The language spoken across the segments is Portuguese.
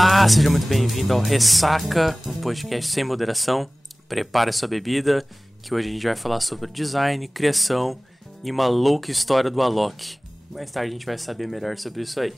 Olá, seja muito bem-vindo ao Ressaca, um podcast sem moderação. Prepare sua bebida, que hoje a gente vai falar sobre design, criação e uma louca história do Alok. Mais tarde a gente vai saber melhor sobre isso aí.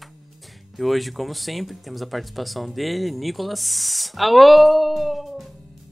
E hoje, como sempre, temos a participação dele, Nicolas. Alô!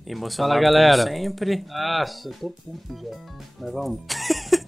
Emocionado Fala, galera. como sempre. Nossa, eu tô puto já. Mas vamos.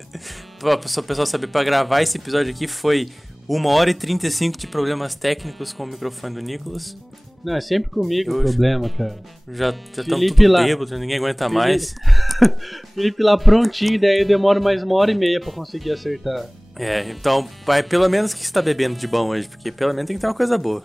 Pra o pessoal saber, pra gravar esse episódio aqui foi 1 hora e 35 de problemas técnicos com o microfone do Nicolas. Não, é sempre comigo o problema, cara. Já estamos Felipe tudo lá. bêbado, ninguém aguenta Felipe- mais. Felipe lá prontinho, daí eu demoro mais uma hora e meia pra conseguir acertar. É, então, vai, pelo menos o que você tá bebendo de bom hoje, porque pelo menos tem que ter uma coisa boa.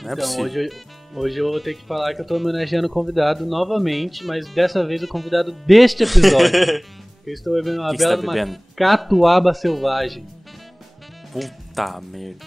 Não é então, possível. hoje eu, hoje eu vou ter que falar que eu tô homenageando o convidado novamente, mas dessa vez o convidado deste episódio. eu estou bebendo uma que bela tá bebendo? catuaba selvagem. Puta merda.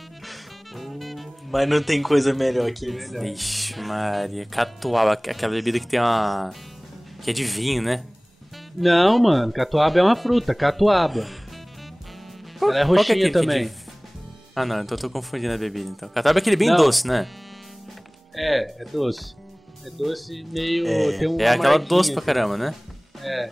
Mas não tem coisa melhor que isso. Ixi, Maria. Catuaba, aquela bebida que tem uma. que é de vinho, né? Não, mano, catuaba é uma fruta, catuaba. Qual- Ela é que roxinha é também. de- Ah, não, então eu tô confundindo a bebida então. Catuaba é aquele bem Não. doce, né? É, é doce. É doce meio. É, tem um É aquela doce pra caramba, né? É.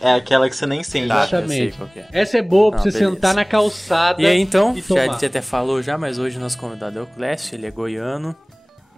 É aquela que você nem sente. Sei Exatamente. é. Essa é boa pra Não, você beleza. sentar na calçada. E aí então, e já tomar. a gente até falou já, mas hoje o nosso convidado é o Clécio, ele é goiano,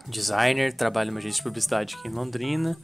designer, trabalha numa agência de publicidade aqui em Londrina.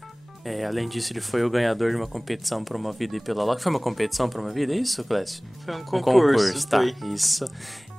É, além disso, ele foi o ganhador de uma competição promovida pela Loki. Foi uma competição promovida, é isso, Clécio? Foi um Um concurso. tá, foi. isso.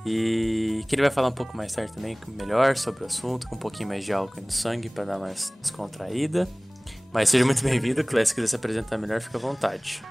E que ele vai falar um pouco mais tarde também, melhor sobre o assunto, com um pouquinho mais de álcool no sangue pra dar mais descontraída. Mas seja muito bem-vindo, Clécio, se quiser se apresentar melhor, fica à vontade.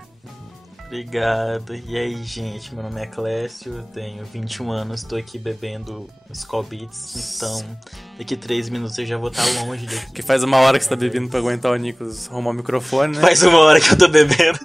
Obrigado. E aí, gente? Meu nome é Clécio, eu tenho 21 anos, tô aqui bebendo Skull Beats. Então, daqui 3 minutos eu já vou estar longe daqui. Que faz uma hora que você tá bebendo pra aguentar o Nicolas arrumar o microfone, né? Faz uma hora que eu tô bebendo.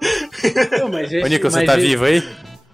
Não, mas esse, Ô, Nicolas, você tá esse- vivo aí?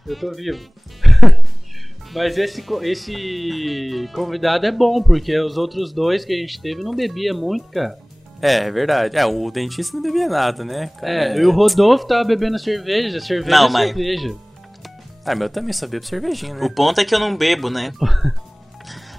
Eu tô vivo. mas esse, esse convidado é bom, porque os outros dois que a gente teve não bebia muito, cara. É, é verdade. É, o dentista não bebia nada, né? cara? É, e o Rodolfo tava bebendo cerveja, cerveja Não, mas- cerveja. Ah, mas eu também só bebo cervejinha, né? O ponto é que eu não bebo, né?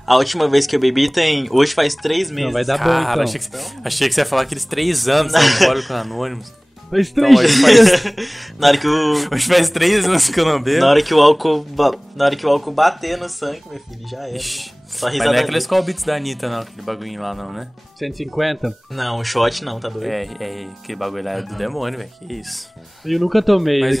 A última vez que eu bebi tem. Hoje faz 3 meses. Não, vai dar Cara, bom então. achei, que, achei que você ia falar aqueles três anos alcoólico anônimos. Faz Então, três dias. faz, Na hora que o. hoje faz três anos que eu não bebo. Na hora que o álcool. ba- Na hora que o álcool bater no sangue, meu filho, já era. Ixi, Só Mas risada. não é aqueles call beats da Anitta, não. Aquele bagulho lá, não, né? 150. Não, shot não, tá doido? É, é aquele bagulho lá é do demônio, velho. Que isso. Eu nunca tomei, Mas-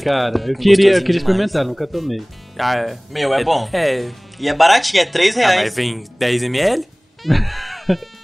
cara. Eu queria, eu queria demais. experimentar, nunca tomei. Ah, é. Meu, é, bom. É. E é baratinho, é 3 Ah, mas reais. vem 10ml?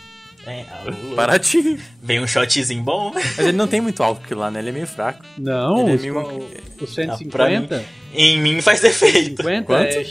É, alô. Baratinho. Vem um shotzinho bom, né? Mas ele não tem muito álcool aqui lá, né? Ele é meio fraco. Não, Ele é meio- o, o Ah, pra mim, 150. Em mim faz defeito. 50 Quanto? é,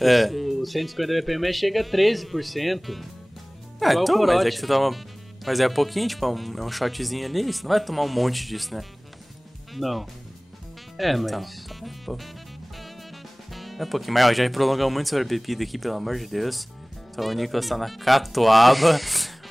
É. O 150 BPM chega a 13%. Ah, então, mas é que você toma. Mas é pouquinho, tipo, é um, é um shotzinho ali. Você não vai tomar um monte disso, né? Não. É, mas. Então, é, pô. É um pouquinho. Mas ó, já prolongamos muito sobre a bebida aqui, pelo amor de Deus. Então o Nicolas tá na Catuaba,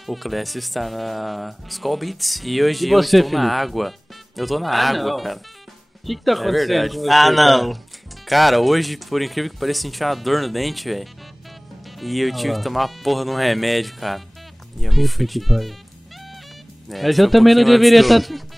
o Clécio está na Skull Beats e hoje E você, eu estou Felipe? na água. Eu tô na Ah, água, não. cara. O que, que tá É acontecendo? verdade. com você, Ah, não. Cara, hoje, por incrível que pareça, senti uma dor no dente, velho. E eu tive Ah lá. que tomar uma porra de um remédio, cara. E eu me Puta que fudi. É, Mas eu um também não deveria estar. do-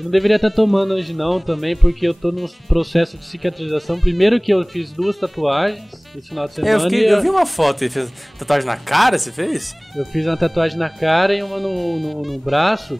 Eu não deveria estar tomando hoje não também, porque eu tô no processo de cicatrização. Primeiro que eu fiz duas tatuagens esse final de semana. É, eu, fiquei- e eu vi uma foto, ele fez tatuagem na cara, você fez? eu fiz uma tatuagem na cara e uma no, no, no braço.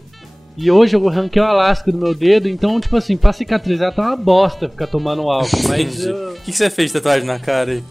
E hoje eu arranquei uma lasca do meu dedo, então, tipo assim, pra cicatrizar tá uma bosta ficar tomando álcool. Mas Entendi. eu, O que, que você fez de tatuagem na cara aí?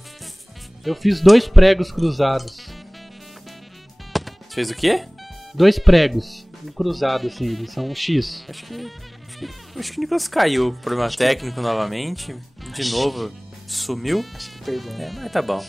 eu fiz dois pregos cruzados. Você fez o quê? Dois pregos. Um cruzado, assim, eles são um X. Acho que. Acho que, acho que o Nicolas caiu. Problema técnico novamente. De novo, sumiu. Acho que perdão. É, mas tá bom.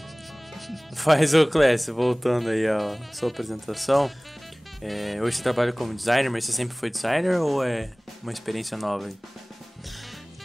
Faz o Clécio, voltando aí à sua apresentação. É, hoje você trabalha como designer, mas você sempre foi designer ou é uma experiência nova? aí?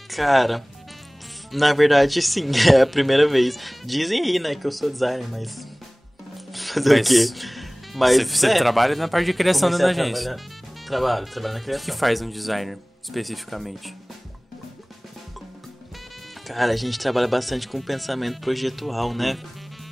Cara, na verdade, sim, é a primeira vez. Dizem aí, né, que eu sou designer, mas. Fazer Mas o quê? Mas. você você é, trabalha na parte de criação da agência. Trabalho, trabalho na O que criação. faz um designer, especificamente? Cara, a gente trabalha bastante com pensamento projetual, né?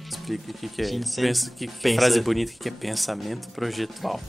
Explica o que, que é. A gente sempre Pensa, que, pensa- frase bonita, o que, é pensamento projetual.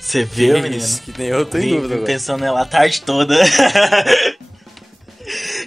Você viu, menino? isso, que nem eu tô em dúvida agora. pensando nela a tarde toda.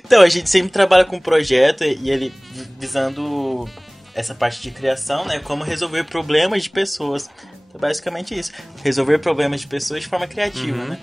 então, a gente sempre trabalha com um projeto e ele visando essa parte de criação, né? Como resolver problemas de pessoas. Então, basicamente isso. Resolver problemas de pessoas de forma criativa, Uhum. né?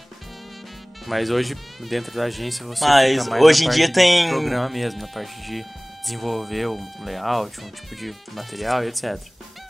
Mas hoje, dentro da agência, você Mas fica mais hoje em dia tem- programa mesmo, na parte de desenvolver um layout, um tipo de material e etc. Ah,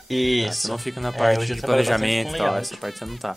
Você Isso. não fica na É, parte eu de planejamento e tal, essa parte você não tá.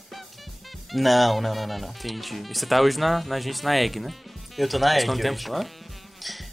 Não, não, não, não, não. Entendi. E você tá hoje na, na agência na EG, né? Eu tô na Faz EG quanto tempo lá?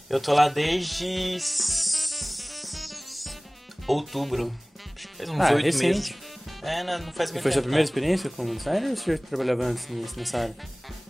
Eu tô lá desde... outubro. Acho que faz uns Ah, oito recente. meses. É, não, não faz E muito foi sua tempo, primeira não. experiência como designer ou você já trabalhava antes nessa área?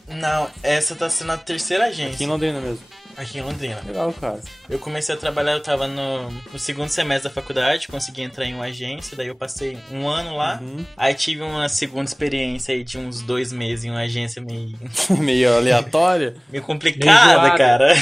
Não, essa tá sendo a terceira agência. Aqui em Londrina mesmo. Aqui em Londrina. Legal, cara. Eu comecei a trabalhar, eu tava no, no segundo semestre da faculdade, consegui entrar em uma agência, daí eu passei um ano lá. Uhum. Aí tive uma segunda experiência aí de uns dois meses em uma agência meio, Meio aleatória. meio complicada, zoada. cara.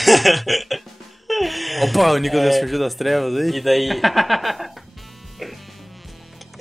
Opa, o Nicolas É. surgiu das trevas aí. E daí.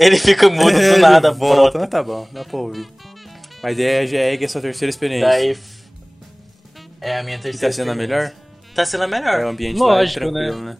Ele fica mudo do nada, volta. volta. Mas tá bom, dá pra ouvir. Mas é a GEG é a sua terceira experiência. Daí. É a minha e terceira. tá sendo a melhor? Tá sendo a É o melhor. ambiente Lógico, lá é tranquilo, né?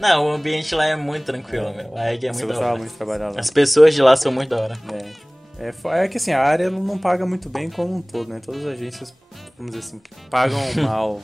Não, o ambiente lá é muito tranquilo, meu. A EG é muito da gostava hora. muito de trabalhar lá. As pessoas de lá são muito da hora. É. É, é que assim, a área não não paga muito bem como um todo, né? Todas as agências, vamos dizer assim, que pagam mal.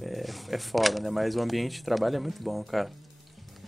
É, é foda, né? Mas o ambiente de trabalho é muito bom, cara.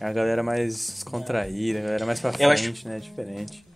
É a galera mais descontraída, a galera mais pra Eu acho- frente, né? Diferente.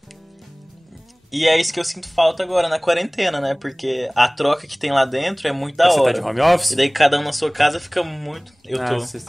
E é isso que eu sinto falta agora na quarentena, né? Porque a troca que tem lá dentro é muito da Você hora. tá de home office? E daí cada um na sua casa fica muito. Eu Ah, tô. você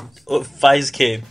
Faz o quê?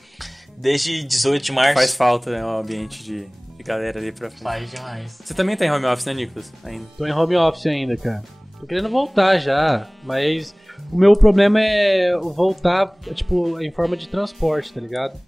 Desde 18 de março. faz falta, né? O ambiente de, de galera ali pra frente. Faz demais. Você também tá em home office, né, Nicolas? Ainda. Tô em home office ainda, cara. Tô querendo voltar já, mas o meu problema é voltar, tipo, em forma de transporte, tá ligado?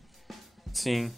Sim.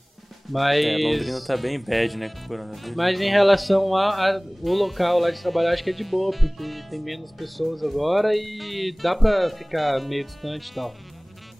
Mas. É, Londrina tá bem bad, né, com o coronavírus. Mas em relação a- a- o local lá de trabalhar, acho que é de boa, porque tem menos pessoas agora e dá pra ficar meio distante e tal.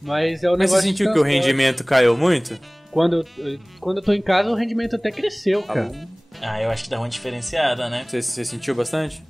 Mas é o Mas você sentiu que o rendimento caiu muito? Quando eu, quando eu tô em casa, o rendimento até cresceu, Tá cara. bom. Ah, eu acho que dá uma diferenciada, né? Você, você sentiu bastante?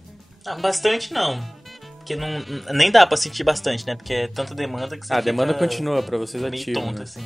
Ah, bastante não. Porque não, nem dá pra sentir bastante, né? Porque é tanta demanda que você Ah, a demanda continua pra vocês meio ativa, tonto, né? assim.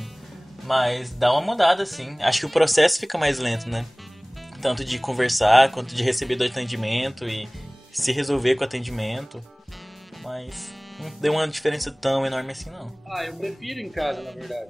Mas dá uma mudada, assim. Acho que o processo fica mais lento, né? Tanto de conversar, quanto de receber do atendimento e se resolver com o atendimento. Mas não deu uma diferença tão enorme assim, não. Ah, eu prefiro em casa, na verdade.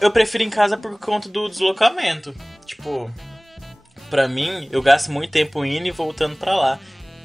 Eu prefiro em casa por conta do deslocamento. Tipo, pra mim, eu gasto muito tempo indo e voltando pra lá.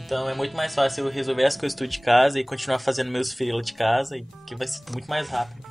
Então é muito mais fácil eu resolver as coisas tudo de casa e continuar fazendo meus freela de casa, que vai ser muito mais rápido.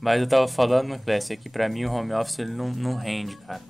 Mas eu tava falando no Classic que pra mim o home office ele não, não rende, cara.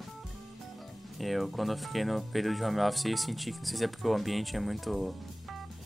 Eu, quando eu fiquei no período de home office, eu senti que, não sei se é porque o ambiente é muito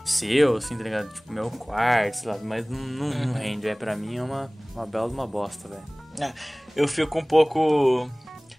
seu, assim, tá ligado? Tipo, meu quarto, sei lá, mas não, não, não rende. É, pra mim é uma, uma bela de uma bosta, velho. Ah, Eu fico um pouco.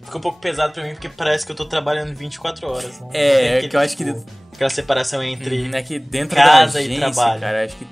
Fica um pouco pesado pra mim porque parece que eu tô trabalhando 24 horas. Né? É, é aquele, que eu acho que- tipo, Aquela separação entre. É que dentro casa da e agência, trabalho. cara, acho que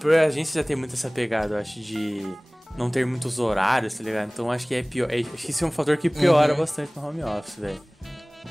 pra agência já tem muito essa pegada, eu acho, de não ter muitos horários, tá ligado? Então acho que é pior. é- Acho que isso é um fator que piora Uhum. bastante no home office, velho.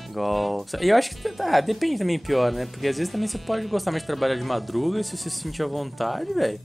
Igual. E eu acho que tá, depende também pior, né? Porque às vezes também você pode gostar mais de trabalhar de madruga e se você se sentir à vontade, velho.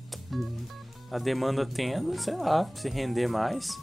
A demanda tendo, sei lá, se render mais.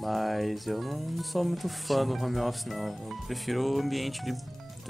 Mas eu não, não sou muito fã do home office, não. Eu prefiro o ambiente de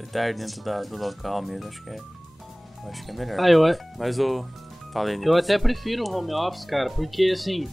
estar dentro da- do local mesmo. Acho que é. eu Acho que é melhor. Ah, eu, Mas o. Falei eu Nicolas. até prefiro o home office, cara, porque assim.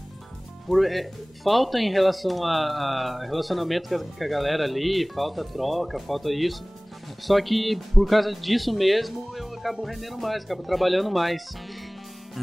Por- é, falta em relação a, a relacionamento com a, com a galera ali, falta troca, falta isso. Só que por causa disso mesmo eu acabo rendendo mais, acabo trabalhando mais.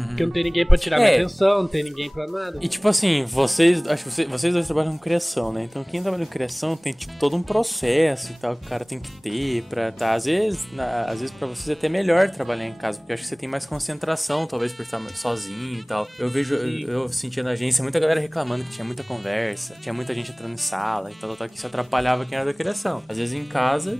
Porque não tem ninguém pra tirar minha É. atenção, não tem ninguém pra nada. E tipo assim, vocês. Acho que vocês, vocês dois trabalham com criação, né? Então quem trabalha com criação tem tipo todo um processo e tal que o cara tem que ter pra tá. Às vezes, na- às vezes pra vocês é até melhor trabalhar em casa, porque eu acho que você tem mais concentração, talvez por estar sozinho e tal. Eu vejo, eu, eu sentia na agência muita galera reclamando que tinha muita conversa, tinha muita gente entrando em sala e tal, tal, tal, que isso atrapalhava quem era da criação. Às vezes em casa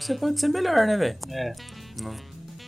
você pode ser melhor, né, velho? É. Não,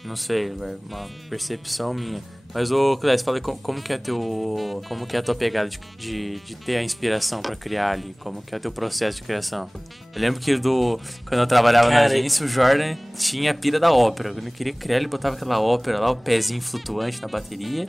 não sei, é uma percepção minha. Mas o Clécio, fala como, como que é teu. Como, que é a tua pegada de, de, de ter a inspiração pra criar ali? Como que é o teu processo de criação? Eu lembro que do. Quando eu trabalhava Cara, na agência, o Jordan tinha a pira da ópera. Quando ele queria criar, ele botava aquela ópera lá, o pezinho flutuante na bateria.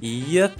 E ia.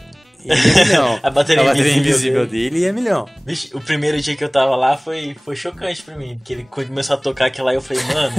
Ia milhão. A bateria invisível invisível dele ia milhão. Vixe, o primeiro dia que eu tava lá foi, foi chocante pra mim. Porque ele começou a tocar aquilo lá e eu falei, mano,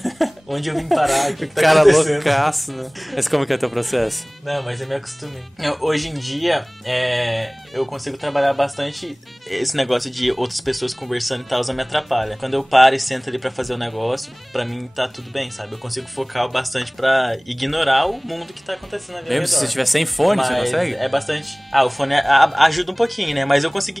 onde eu vim parar? O que, que tá Cara loucaço, né? Mas como que é o teu processo? Não, mas eu me acostumei. Eu- hoje em dia, é, eu consigo trabalhar bastante esse negócio de outras pessoas conversando e tal, não me atrapalha. Quando eu paro e sento ali pra fazer o negócio, pra mim tá tudo bem, sabe? Eu consigo focar bastante pra ignorar o mundo que tá acontecendo ali Mesmo se você tiver sem fone, você Mas consegue? É bastante. Ah, o fone a- ajuda um pouquinho, né? Mas eu consegui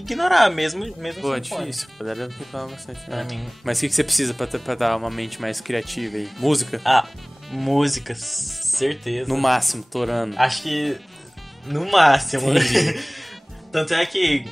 ignorar mesmo, mesmo Pô, é fone. difícil. Deve reclamar bastante. Né? mim. Mas o que, que você precisa pra, pra dar uma mente mais criativa aí? Música? Ah, música, certeza. No máximo, torando. Acho que no máximo. Tanto é que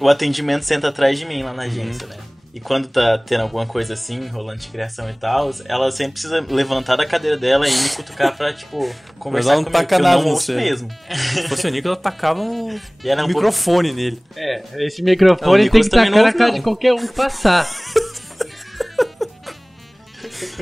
o atendimento senta atrás de mim lá na agência, né? E quando tá tendo alguma coisa assim, rolando de criação e tal, ela sempre precisa levantar da cadeira dela e me cutucar pra, tipo, conversar ela não comigo, taca que eu nada não você. mesmo. Se fosse o Nicolas, tacava um E era um pouco... microfone nele. É, esse Não, microfone tem Nicolas que tacar não na cara não. de qualquer um que passar.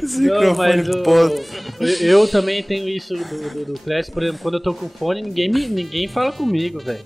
Esse Não, mas o- pô. eu, eu também tenho isso do, do, do Clash, por exemplo, quando eu tô com fone, ninguém, me, ninguém fala comigo, velho.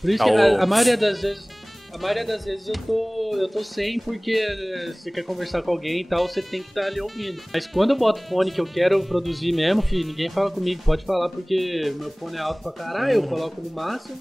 Por isso que Tá, a, ô. a maioria das vezes. A maioria das vezes eu tô, eu tô sem porque eh, você quer conversar com alguém e tal, você tem que estar ali ouvindo. Mas quando eu boto fone que eu quero produzir mesmo, filho, ninguém fala comigo. Pode falar porque meu fone é alto pra caralho, eu coloco no máximo.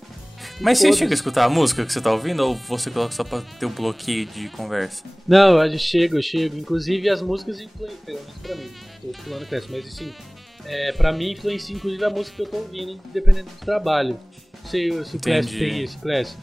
Mas você chega a escutar a música que você tá ouvindo ou você coloca só pra ter um bloqueio de conversa? Não, eu chego, eu chego. Inclusive as músicas influenciam, pelo menos pra mim. Tô falando Clash, mas assim, é, pra mim influencia inclusive a música que eu tô ouvindo, dependendo do trabalho. Se, se o Clash tem isso, Clash.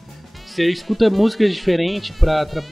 Você escuta músicas diferentes pra, tra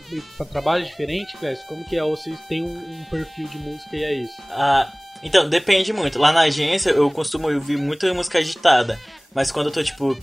trabalho diferente, Clash? Como que é? Ou você tem um, um perfil de música e é isso? Ah, então, depende muito. Lá na agência eu costumo ouvir muita música agitada. Mas quando eu tô, tipo,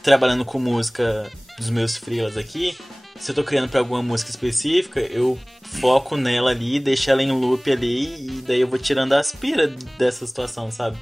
trabalhando com música dos meus freelas aqui, se eu tô criando pra alguma música específica, eu foco nela ali, deixo ela em loop ali, e daí eu vou tirando as piras dessa situação, sabe?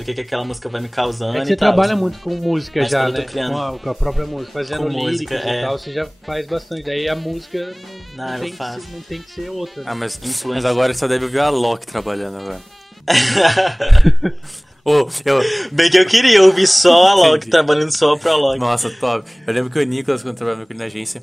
Do que, que aquela música vai me causando É que e você tal. trabalha muito com música Mas já, né? criando- Com a, com a própria música, fazendo Com música, e é. tal, você já faz bastante. Daí a música não, Não, eu tem, que faço. ser, não tem que ser outra. né? Ah, mas, Influência. mas agora você só deve ouvir a Loki trabalhando agora. Ô, eu, Bem que eu queria ouvir só a Entendi. trabalhando só pra Log. Nossa, top. Eu lembro que o Nicolas, quando trabalhava com ele na agência,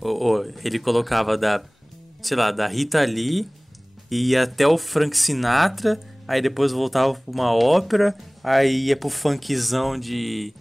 o- o- ele colocava da, sei lá, da Rita Lee e até o Frank Sinatra, aí depois voltava pra uma ópera, aí ia pro funkzão de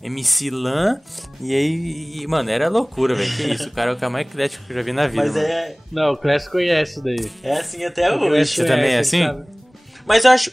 MC Lan, e aí, e, mano, era loucura, velho. Que isso, o cara é o cara mais eclético que eu já vi na vida. Mas mano. é, Não, o Clash conhece isso daí. é assim até O hoje. Você também é assim? sabe. Mas eu acho.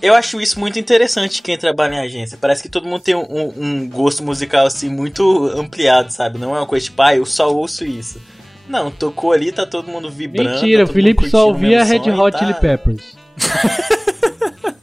Eu acho isso muito interessante quem trabalha em agência. Parece que todo mundo tem um, um- gosto musical assim muito ampliado, sabe? Não é uma coisa tipo, ah, eu só ouço isso. Não, tocou ali, tá todo mundo vibrando. Mentira, tá o Felipe mundo só ouvia Red Hot tá- Chili Peppers.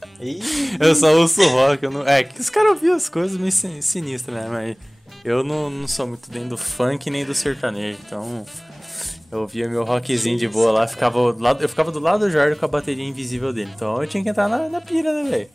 Eu só ouço rock. Eu não... É, que os caras ouviam as coisas meio sin- sinistras, né? Mas eu não, não sou muito nem do funk nem do sertanejo. Então eu ouvia meu rockzinho de boa lá. Ficava do lado, eu ficava do lado do Jordan com a bateria invisível dele. Então eu tinha que entrar na, na pira, né, velho?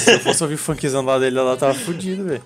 Se eu fosse ouvir funkzão do lado dele, lá eu tava fudido, velho.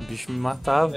O bicho me matava.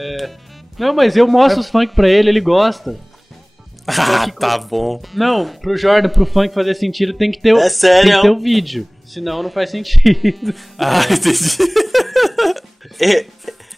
Não, mas eu mostro os funk pra ele, ele gosta. Ah, tá bom. Não, pro Jordan, pro funk fazer sentido, tem que ter o, É sério? tem que ter o vídeo. Senão não faz sentido. Ah, entendi. é,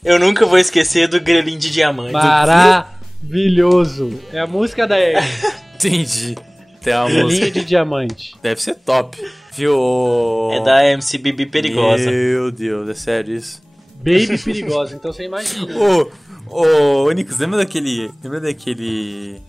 eu nunca vou esquecer do grelhinho de diamante. Maravilhoso. É a música da Ed. Entendi. Tem uma Linha música. de diamante. Deve ser top. Viu? É da MC Bibi Perigosa. Meu Deus, é sério isso? Baby perigosa, então você imagina. Ô, ô, ô, Nicos, lembra daquele. Lembra daquele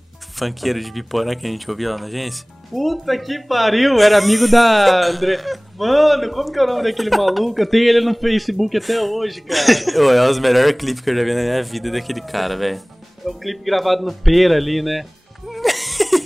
funkeiro de Biporã que a gente ouvia lá na agência? Puta que pariu, era amigo da André. Mano, como que é o nome daquele maluco? Eu tenho ele no Facebook até hoje, cara. Ô, é um dos melhores clipes que eu já vi na minha vida daquele cara, velho. É um clipe gravado no Pera ali, né?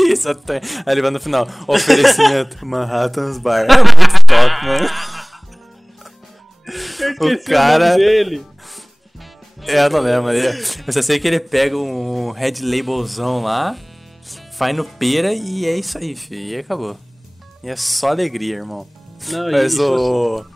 Isso até. Aí ele vai no final. Oferecimento Manhattan's Bar. É muito top, mano. Eu esqueci o, cara- nome dele. É, eu não lembro. Eu só sei que ele pega um red labelzão lá, faz no pera e é isso aí, filho. E acabou. E é só alegria, irmão. Não, Mas isso, o.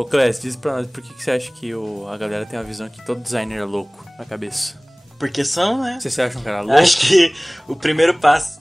Ô, Clécio, diz pra nós por que, que você acha que o, a galera tem uma visão que todo designer é louco na cabeça? Porque são, né? Você, você acha um cara louco? Acho que o primeiro passo.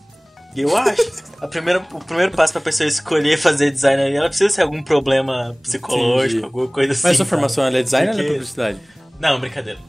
Eu acho. A primeira, o primeiro passo pra pessoa escolher fazer design ali, ela precisa ser algum problema psicológico, Entendi. alguma coisa assim. Mas sua formação ela é designer ou Porque- é publicidade? Não, brincadeira.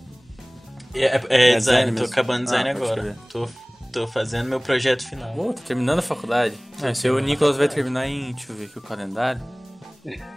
É, é- é É design design, tô acabando design Ah, agora. Tô, tô fazendo meu projeto final. Pô, tá terminando a faculdade. Ah, seu Nicolas vai terminar em. Deixa eu ver aqui o calendário.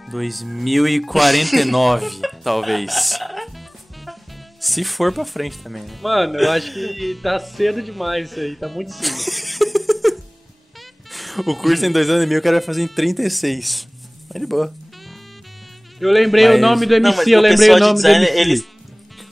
2049, talvez. Se for pra frente também, né? Mano, eu acho que tá cedo demais isso aí, tá muito cedo. O curso tem dois anos e meio, o cara vai fazer em 36. Mas de boa. Eu lembrei Mas- o nome do MC, Não, eu o lembrei o de nome do design, MC. eles.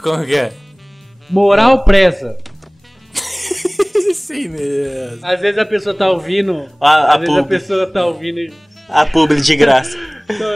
Como que é? Moral presa. Sim mesmo. Às vezes a pessoa tá ouvindo. A, a às vezes a pub. pessoa tá ouvindo e. A publi de graça. Então,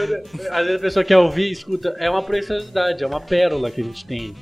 às vezes a pessoa quer ouvir, escuta. É uma preciosidade, é uma pérola que a gente tem.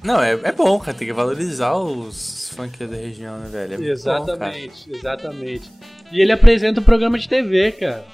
Não, é, é bom, cara. Tem que valorizar os funk da região, né, velho? É muito bom, exatamente, exatamente. E ele apresenta o programa de TV, cara.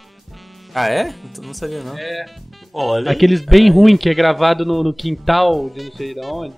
ah, é? Não, não sabia, não. É. Olha. Aqueles bem ruim que é gravado no, no quintal de não sei de onde.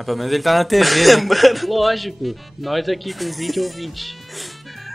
Mas pelo menos ele tá na TV, né? Lógico, nós aqui com 20 ouvintes.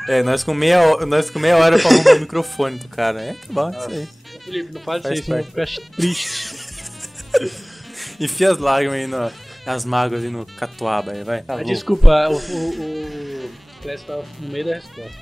É, nós com meia hora, nós com meia hora pra arrumar o microfone do cara. É, tá bom, isso aí. Felipe, não faz, Faz isso, senão fica triste. Enfia as lágrimas aí no, nas mágoas aí no catuaba aí, vai. Tá Ah, desculpa, o, o, o Clécio tá no meio da resposta.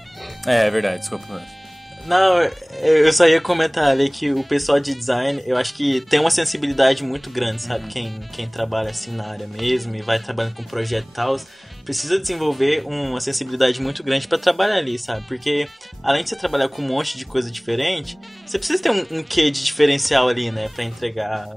É, é verdade, desculpa. Clécio. Não, eu só ia comentar ali que o pessoal de design, eu acho que tem uma sensibilidade muito grande, sabe? Quem, quem trabalha assim na área mesmo e vai trabalhando com projeto e tal, precisa desenvolver uma sensibilidade muito grande pra trabalhar ali, sabe? Porque além de você trabalhar com um monte de coisa diferente, você precisa ter um, um quê de diferencial ali, né? Pra entregar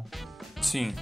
Sim.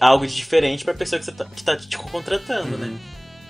algo de diferente pra pessoa que, você tá, que tá te contratando, né?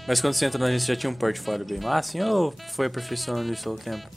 Mas quando você entrou na agência, já tinha um portfólio bem massa, assim, ou foi aperfeiçoando isso ao tempo?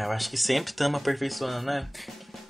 Ah, eu acho que sempre estamos aperfeiçoando, né?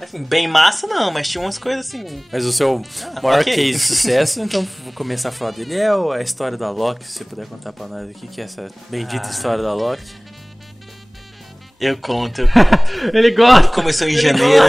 Assim, bem massa não, mas tinha umas coisas assim. Mas o seu Ah, maior ok. case de sucesso, então vou começar a falar dele, é a história da Loki, se você puder contar pra nós aqui, que é essa bendita Ah. história da Loki. Eu conto, eu conto. Ele gosta! Começou em janeiro.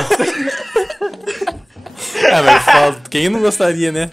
Ah, mas fala, quem não gostaria, né?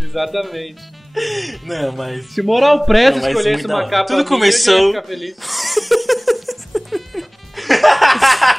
Exatamente. Não, mas. Se Moral Press Não, mas escolhesse uma capa Tudo começou- ia ficar feliz.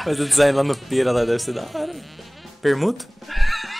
Mas o design lá no Pera lá deve ser da hora. Permuta?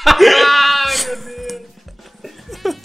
Ai, meu Deus!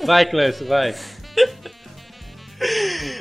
Vai, Clécio, vai.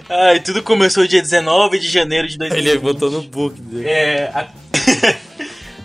Ai, tudo começou dia 19 de janeiro de 2020. Ele botou no book dele. É. A...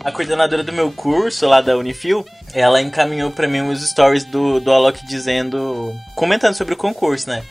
a coordenadora do meu curso lá da Unifil, ela encaminhou pra mim os stories do, do Alok dizendo. comentando sobre o concurso, né?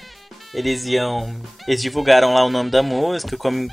Eles iam. Eles divulgaram lá o nome da música, como.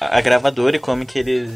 a a gravadora e como que ele.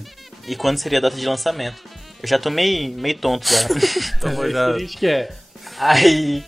E quando seria a data de lançamento. Eu já tô meio, meio tonto já. É vou isso já- que a gente quer. Aí.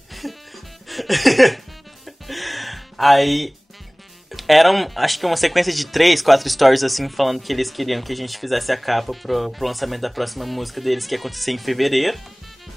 Aí. Eram, acho que uma sequência de três, quatro stories assim, falando que eles queriam que a gente fizesse a capa pro, pro lançamento da próxima música deles, que ia acontecer em fevereiro,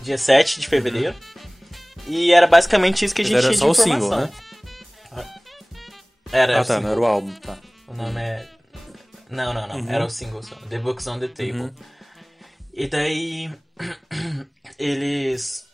dia 7 de fevereiro. E era basicamente isso que a Mas gente era tinha só de o single, informação. né? Era Ah, tá, não era o álbum, tá. O nome é. Não, não, não. Uhum. Era o single só. The Books on the Table. Uhum. E daí. eles.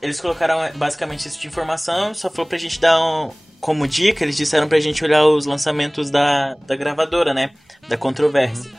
Eles colocaram é, basicamente isso de informação. Só foi pra gente dar um. Como dica, eles disseram pra gente olhar os lançamentos da, da gravadora, né? Da controvérsia.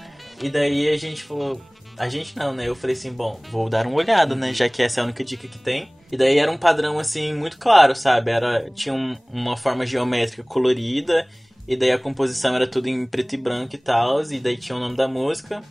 E daí a gente falou. A gente não, né? Eu falei assim, bom, vou dar uma olhada, né? Já que essa é a única dica que tem. E daí era um padrão, assim, muito claro, sabe? Era, tinha um- uma forma geométrica colorida. E daí a composição era tudo em preto e branco e tal. E daí tinha o nome da música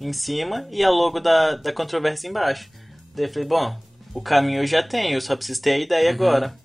em cima e a logo da, da controvérsia embaixo. Daí eu falei, bom, o caminho eu já tenho, eu só preciso ter a ideia agora.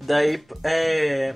Daí, é...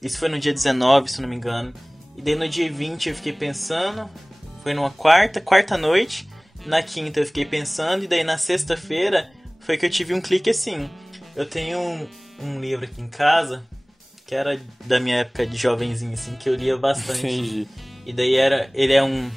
Isso foi no dia 19, se não me engano. E daí no dia 20 eu fiquei pensando. Foi numa quarta, quarta noite. Na quinta eu fiquei pensando. E daí na sexta-feira foi que eu tive um clique assim. Eu tenho um, um livro aqui em casa. Que era da minha época de jovenzinho, assim, que eu lia bastante. Entendi. E daí era. Ele é um.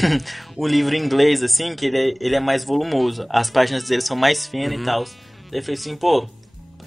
o livro em inglês, assim, que ele é, ele é mais volumoso. As páginas dele são mais finas Uhum. e tal. Daí eu falei assim, pô,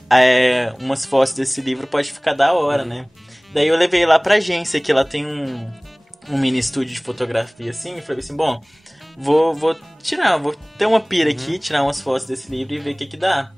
é, umas fotos desse livro pode ficar da hora, né? Daí eu levei lá pra agência, que ela tem um, um mini estúdio de fotografia, assim, e falei assim, bom, vou, vou tirar, vou ter uma pira aqui, tirar umas fotos desse livro e ver o que que dá.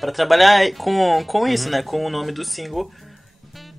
Pra trabalhar com, com isso, né? Com o nome do single.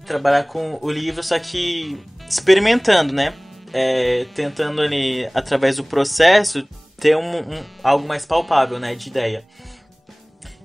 Trabalhar com o livro, só que experimentando, né? É, tentando ali, através do processo, ter um, um- algo mais palpável, né? De ideia.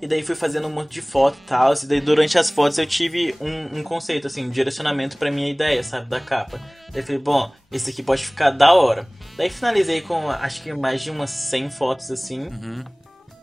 E daí fui fazendo um monte de foto e tal. E daí durante as fotos eu tive um, um conceito, assim, um direcionamento pra minha ideia, sabe? Da capa. Daí falei, bom, esse aqui pode ficar da hora. Daí finalizei com acho que mais de umas 100 fotos assim.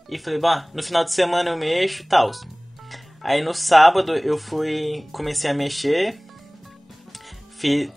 E falei, bah, no final de semana eu mexo e tal. Aí no sábado eu fui. comecei a mexer.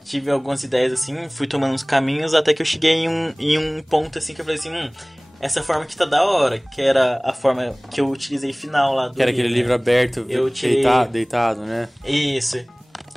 tive algumas ideias assim, fui tomando uns caminhos até que eu cheguei em um, em um ponto assim que eu falei assim, hum, essa forma aqui tá da hora, que era a forma que eu utilizei final lá do Que era aquele né? livro aberto, Eu tirei- deitado, deitado, né? Isso,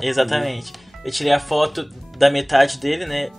exatamente. Eu tirei a foto da metade dele, né?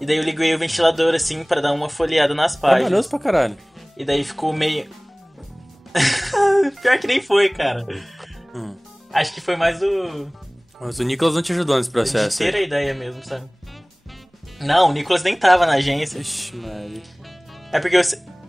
E daí eu liguei o ventilador assim pra dar uma folheada nas páginas. Trabalhoso pra caralho. E daí ficou meio. Pior que nem foi, cara. Hum. Acho que foi mais do. Mas o Nicolas não te ajudou nesse de processo. ter aí. a ideia mesmo, sabe? Não, o Nicolas nem tava na agência. Ixi, Maria. É porque eu,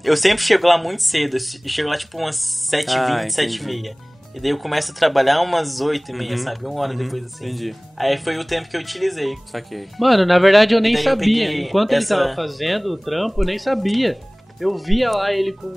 eu sempre chego lá muito cedo. Eu chego lá tipo umas 7h20, Ah, 7h30. E daí eu começo a trabalhar umas 8h30, Uhum, sabe? Uma hora uhum, depois assim. Entendi. Aí foi o tempo que eu utilizei. Saquei. Mano, na verdade eu nem eu sabia. peguei Enquanto essa- ele tava fazendo o trampo, eu nem sabia. Eu via lá ele com.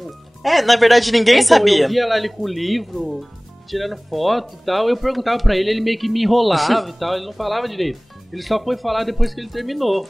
É, na verdade ninguém Então, sabia. Eu via lá ele com o livro, tirando foto e tal. Eu perguntava pra ele, ele meio que me enrolava e tal. Ele não falava direito. Ele só foi falar depois que ele terminou.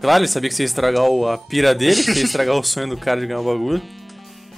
Claro, ele sabia que você ia estragar a pira dele, que você ia estragar o sonho do cara de ganhar o bagulho.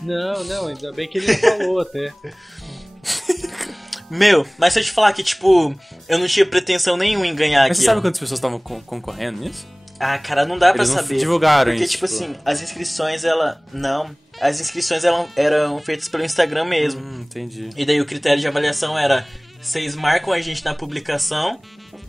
Não, não, ainda bem que ele não falou até. Meu, mas se eu te falar que, tipo, eu não tinha pretensão nenhuma em ganhar Mas aqui. você sabe quantas pessoas estavam con- concorrendo nisso? Ah, cara, não dá pra Eles não saber. divulgaram Porque, isso, tipo tipo. assim, as inscrições, ela. Não. As inscrições eram, eram feitas pelo Instagram mesmo. Hum, entendi. E daí o critério de avaliação era: vocês marcam a gente na publicação,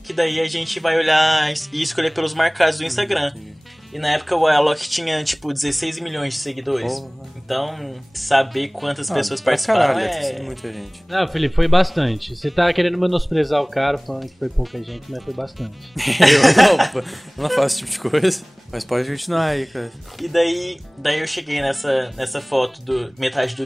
que daí a gente vai olhar e escolher pelos marcados do Instagram. Entendi. E na época o Alok tinha, tipo, 16 milhões de seguidores. Porra. Então, saber quantas Ah, pessoas participaram caralho, é. muita gente. Não, Felipe, foi bastante. Você tá querendo menosprezar o cara falando que foi pouca gente, mas foi bastante. eu, não, eu não faço esse tipo de coisa. Mas pode continuar aí, cara. E daí, daí eu cheguei nessa, nessa foto do metade do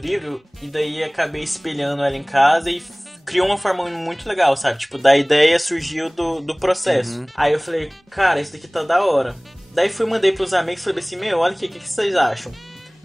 livro e daí acabei espelhando ela em casa e criou uma forma muito legal, sabe? Tipo, da ideia surgiu do, do processo. Uhum. Aí eu falei, cara, isso daqui tá da hora. Daí fui mandei pros amigos e falei assim, meu, olha aqui, o que, que vocês acham?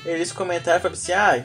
Eles comentaram e falaram assim, ah,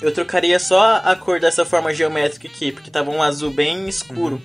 eu trocaria só a cor dessa forma geométrica aqui, porque tava um azul bem escuro.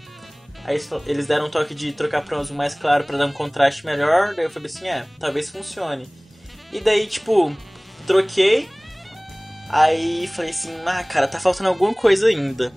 Aí eles deram um toque de trocar pra um azul mais claro pra dar um contraste melhor. Daí eu falei assim, é, talvez funcione. E daí, tipo, troquei. Aí falei assim, ah, cara, tá faltando alguma coisa ainda.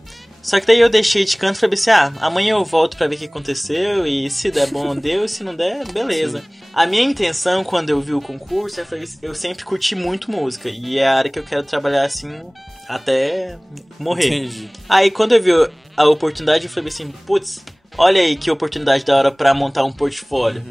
Só que daí eu deixei de canto e falei assim, ah, amanhã eu volto pra ver o que aconteceu. E se der bom, deu. E se não der, beleza. A minha intenção, quando eu vi o concurso, eu, falei, eu sempre curti muito música. E é a área que eu quero trabalhar assim até morrer. Entendi. Aí quando eu vi a oportunidade, eu falei assim, putz, olha aí que oportunidade da hora pra montar um portfólio.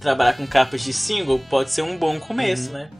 Trabalhar com capas de single pode ser um bom começo, né?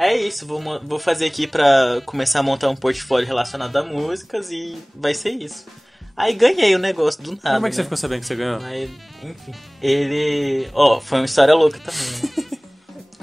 É isso, vou, vou fazer aqui pra começar a montar um portfólio relacionado a músicas e vai ser isso. Aí ganhei o negócio do nada. Como é que você né? ficou sabendo que você ganhou? Mas, enfim. Ele. Ó, foi uma história louca também. né?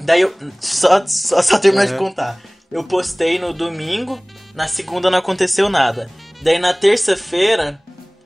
Daí eu. Só, só, só terminar de Uhum. contar. Eu postei no domingo, na segunda não aconteceu nada. Daí na terça-feira,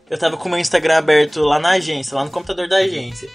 eu tava com o meu Instagram aberto lá na agência, lá no computador da agência.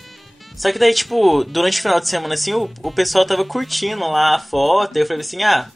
Só que daí, tipo, durante o final de semana, assim, o, o pessoal tava curtindo lá a foto. Aí eu falei assim, ah,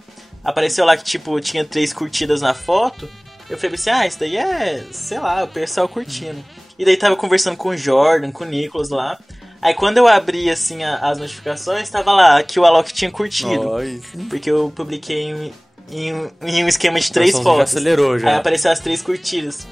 apareceu lá que, tipo, tinha três curtidas na foto. Eu falei assim, ah, isso daí é, sei lá, o pessoal curtindo. E daí tava conversando com o Jordan, com o Nicolas lá. Aí quando eu abri, assim, a- as notificações, tava lá que o Alok tinha curtido. Porque eu publiquei em, em- em um esquema de três fotos. Já acelerou Aí já. apareceu as três curtidas.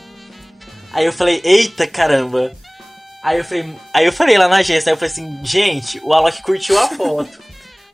Aí eu falei, eita caramba. Aí eu falei, aí eu falei lá na agência, aí eu falei assim, gente, o Alok curtiu a foto.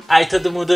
aí todo mundo,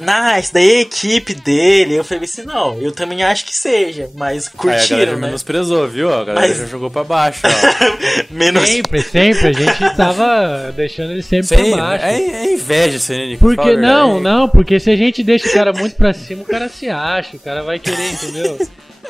nice, daí a equipe dele. Eu falei assim, não, eu também acho que seja, mas Aí a galera curtiram, né? menosprezou, viu? A galera Mas- já jogou pra baixo, ó. Menos. Sempre, sempre. A gente tava deixando ele sempre Sei, pra baixo. é, é inveja esse Nico. fala Porque não, não, porque se a gente deixa o cara muito pra cima, o cara se acha, o cara vai querer, entendeu?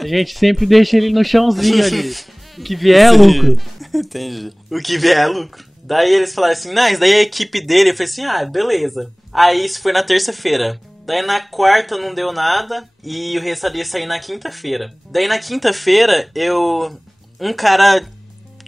A gente sempre deixa ele no chãozinho ali. O que vier é lucro. Entendi. O que vier é lucro. Daí eles falaram assim, nice, daí a equipe dele, falei assim, ah, beleza. Aí isso foi na terça-feira. Daí na quarta não deu nada e o resultado ia sair na quinta-feira. Daí na quinta-feira eu. Um cara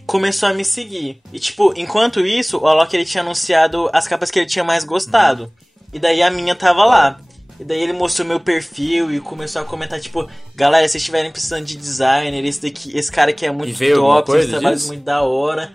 começou a me seguir. E tipo, enquanto isso, o Alok ele tinha anunciado as capas que ele tinha mais gostado. E daí a minha tava lá. E daí ele mostrou meu perfil e começou a comentar, tipo, galera, se estiverem precisando de designer, esse daqui, esse cara aqui é muito top, esse trabalho é muito da hora.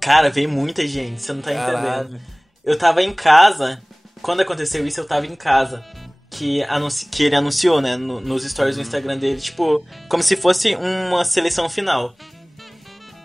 Cara, veio muita gente, você não tá Caralho. entendendo. Eu tava em casa, quando aconteceu isso, eu tava em casa. Que, anunci, que ele anunciou, né, no, nos stories do Instagram dele, tipo, como se fosse uma seleção final.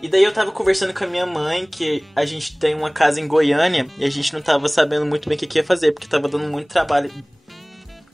E daí eu tava conversando com a minha mãe, que a gente tem uma casa em Goiânia, e a gente não tava sabendo muito bem o que, que ia fazer, porque tava dando muito trabalho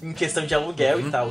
em questão de aluguel uhum. e tal.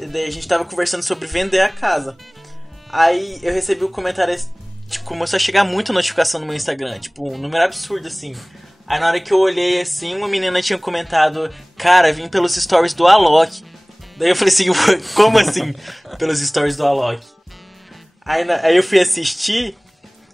E daí a gente tava conversando sobre vender a casa. Aí eu recebi o um comentário, tipo, começou a chegar muita notificação no meu Instagram, tipo, um número absurdo assim. Aí na hora que eu olhei assim, uma menina tinha comentado, cara, vim pelos stories do Alok. Daí eu falei assim, como assim? pelos stories do Alok? Aí, aí eu fui assistir,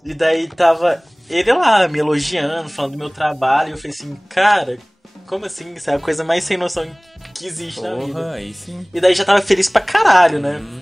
e daí tava ele lá me elogiando, falando do meu trabalho, e eu falei assim, cara, como assim? Isso é a coisa mais sem noção que existe Porra, na vida. Aí sim. E daí já tava feliz pra caralho, né? Uhum.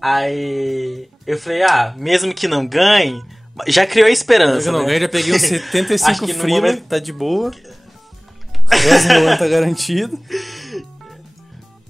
Aí eu falei, ah, mesmo que não ganhe, já criou a esperança. Eu não né? ganhe, já peguei uns 75 frila, momento... tá de boa. O resto tá garantido.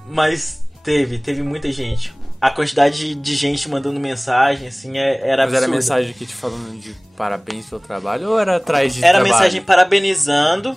Mas teve, teve muita gente a quantidade de gente mandando mensagem, assim, é, era Mas era mensagem que te falando de parabéns pelo trabalho ou era atrás de Era trabalho? mensagem parabenizando.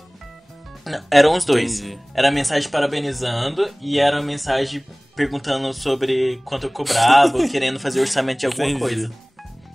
Não, eram os dois. Entendi. Era mensagem parabenizando e era mensagem perguntando sobre quanto eu cobrava, querendo fazer orçamento de alguma Entendi. coisa.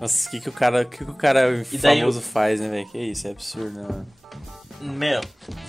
Nossa, o que, que o cara, que, que o cara e famoso eu... faz, né, velho? Que isso, é absurdo, né? Meu,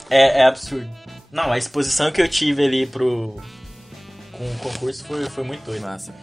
é, é absurdo. Não, a exposição que eu tive ali pro, com o concurso foi, foi muito doido. Massa.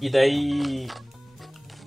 E daí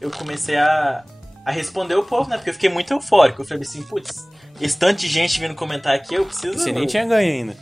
eu comecei a, a responder o povo, né? Porque eu fiquei muito eufórico. Eu falei assim, putz, esse tanto de gente vindo comentar aqui, eu preciso. Você nem tinha ganho ainda.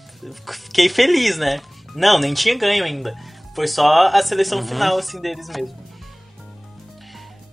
Fiquei feliz, né? Não, nem tinha ganho ainda. Foi só a seleção uhum. final, assim, deles mesmo.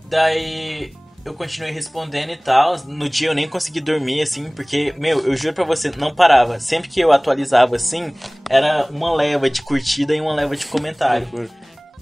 Daí eu continuei respondendo e tal. No dia eu nem consegui dormir, assim, porque, meu, eu juro pra você, não parava. Sempre que eu atualizava assim, era uma leva de curtida e uma leva de comentário.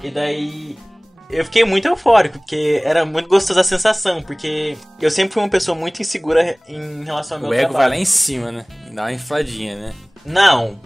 e daí eu fiquei muito eufórico, porque era muito gostosa a sensação, porque eu sempre fui uma pessoa muito insegura em relação ao meu o trabalho. Ego vai lá em cima, né? Dá uma infladinha, né? Não.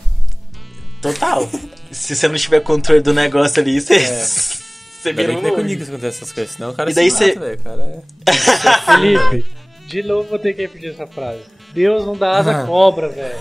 Total. Se você não tiver controle do negócio ali, você... É. Você vira um comigo se acontecer essas coisas, senão o cara e daí se mata, velho. cara é... Felipe, de novo vou ter que repetir essa frase. Deus não dá asa ah. cobra, velho.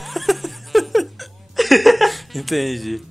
Entendi.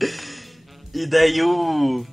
E daí o.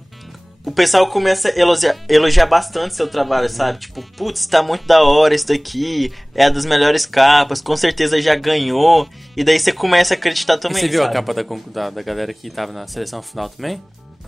O pessoal começa a elogiar, elogiar bastante seu trabalho, sabe? Tipo, putz, tá muito da hora isso daqui, é a das melhores capas, com certeza já ganhou. E daí você começa a acreditar também. E você viu sabe? a capa da, da, da galera que tava na seleção final também?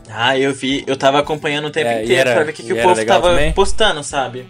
Ah, eu vi. Eu tava acompanhando o tempo é, inteiro era, pra ver o que, que o povo tava também? postando, sabe?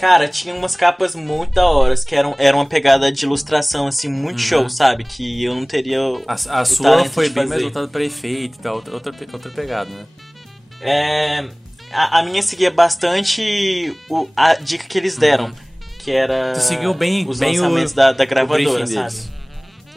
Cara, tinha umas capas muito da hora, que eram, eram uma pegada de ilustração, assim, muito uhum. show, sabe? Que eu não teria. A, a sua foi bem mais voltada pra efeito e tal, outra, outra, outra pegada, né? É. A, a, minha seguia bastante o, a dica que eles deram. Uhum. Que era. Tu seguiu bem, os bem lançamentos o, da, da gravadora, sabe? Deles.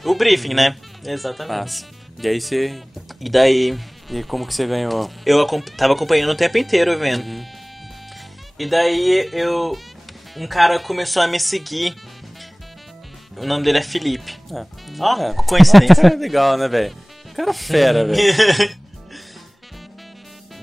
O briefing, uhum. né? Exatamente. Nossa. E aí você. E daí. E como que você ganhou? Eu tava acompanhando o tempo inteiro vendo. Uhum. E daí eu. Um cara começou a me seguir. O nome dele é Felipe. É. Ó, é. coincidência. é legal, né, velho? Cara fera, velho.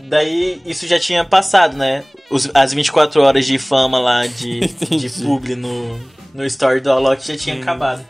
daí isso já tinha passado, né? Os, as 24 horas de fama lá de, de publi no, no story do Alok já tinha acabado.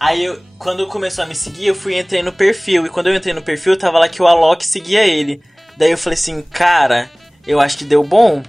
Aí eu, quando começou a me seguir, eu fui entrei no perfil. E quando eu entrei no perfil, tava lá que o Alok seguia ele. Daí eu falei assim, cara, eu acho que deu bom.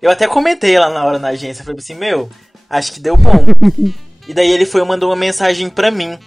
Eu até comentei lá na hora na agência, falei assim, meu, acho que deu bom. e daí ele foi e mandou uma mensagem pra mim,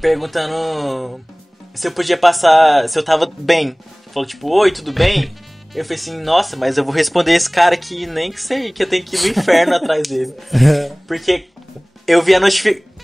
perguntando se eu podia passar, se eu tava bem. Falou tipo, oi, tudo bem? Eu falei assim, nossa, mas eu vou responder esse cara aqui, nem que sei, que eu tenho que ir no inferno atrás dele. Porque eu vi, a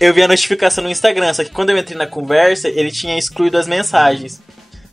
eu vi a notificação no Instagram, só que quando eu entrei na conversa, ele tinha excluído as mensagens.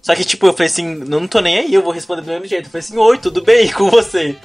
Só que, tipo, eu falei assim, não tô nem aí, eu vou responder do mesmo jeito. Eu falei assim, oi, tudo bem com você?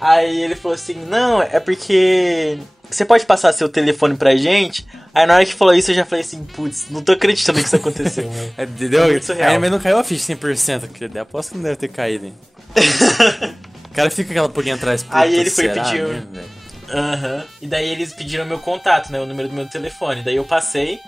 Aí ele falou assim, não, é porque você pode passar seu telefone pra gente? Aí na hora que falou isso, eu já falei assim, putz, não tô acreditando que isso aconteceu, mano. É, Entendeu? É muito surreal. Aí, mas não caiu a ficha 100%, que aposto que não deve ter caído, hein? o cara fica aquela pouquinho atrás. Aí ele foi pedir- mesmo, velho? Aham. E daí eles pediram meu contato, né? O número do meu telefone. Daí eu passei.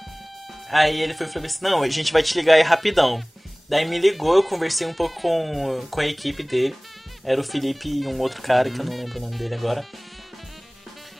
Aí ele foi e falou assim: Não, a gente vai te ligar aí rapidão. Daí me ligou, eu conversei um pouco com, com a equipe dele. Era o Felipe e um outro cara que eu não lembro o nome dele agora.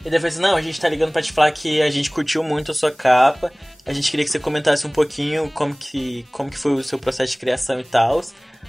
E daí falou assim: Não, a gente tá ligando pra te falar que a gente curtiu muito a sua capa. A gente queria que você comentasse um pouquinho como que, como que foi o seu processo de criação e tal.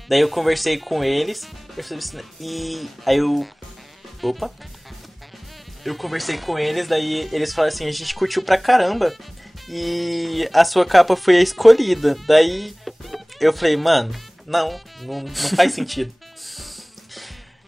Daí eu conversei com eles. Assim, e aí eu. Opa! Eu conversei com eles, daí eles falaram assim, a gente curtiu pra caramba. E a sua capa foi a escolhida. Daí eu falei, mano, não, não, não faz sentido.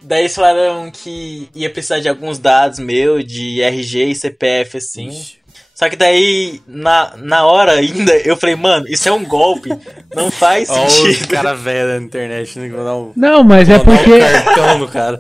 Daí eles falaram que ia precisar de alguns dados meu, de RG e CPF, assim. Ixi. Só que daí, na, na hora ainda, eu falei, mano, isso é um golpe. Não faz Ó, os sentido. cara velho da internet, né? um, Não, mas é um porque. cartão no cara.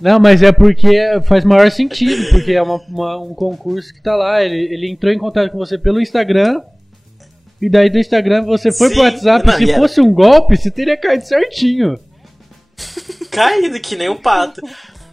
Não, mas é porque faz maior sentido, porque é uma- uma- um concurso que tá lá. Ele, ele entrou em contato com você pelo Instagram. E daí do Instagram você foi Sim, pro WhatsApp. não, Se era- fosse um golpe, você teria caído certinho. Caído que nem um pato.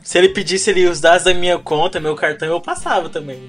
Se ele pedisse ali os dados da minha conta, meu cartão, eu passava também.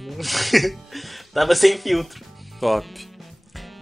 Tava sem filtro. Top.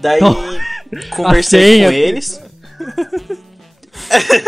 Daí conversei senha. com eles.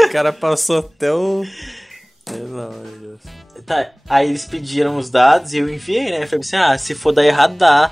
O cara passou até o. Pelo amor de Deus. Tá, aí eles pediram os dados e eu enviei, né? Eu falei assim: ah, se for dar errado, dá.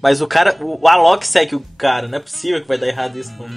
Mas o cara, o, o Alok segue o cara, não é possível que vai dar errado isso, não.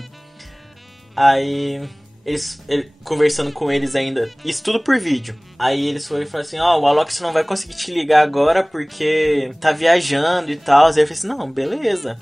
Aí, eles, ele- conversando com eles ainda, isso tudo por vídeo. Aí eles foram e falaram assim: ó, o Alok você não vai conseguir te ligar agora porque tá viajando e tal. Aí eu falei assim: não, beleza.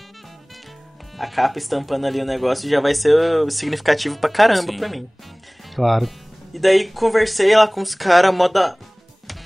A capa estampando ali o negócio já vai ser significativo pra caramba Sim. pra mim. Claro. E daí conversei lá com os caras, moda.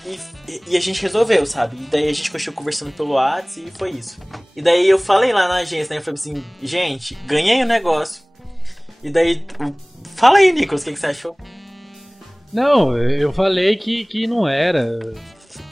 E, e- e a gente resolveu, sabe? E daí a gente continuou conversando pelo WhatsApp e foi isso. E daí eu falei lá na agência, né? Eu falei assim, gente, ganhei o negócio. E daí. Fala aí, Nicolas, o que, que você achou? Não, eu falei que, que não era.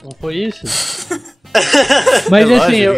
Não foi isso? Mas é assim, lógico, eu,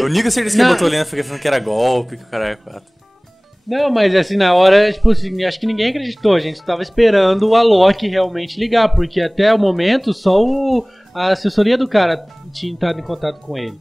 lá. O Nico certeza que botou né? Fica falando que era golpe, que o cara é quatro. Não, mas assim, na hora, tipo assim, acho que ninguém acreditou. A gente tava esperando o Alok realmente ligar, porque até o momento só o, a assessoria do cara tinha entrado em contato com ele.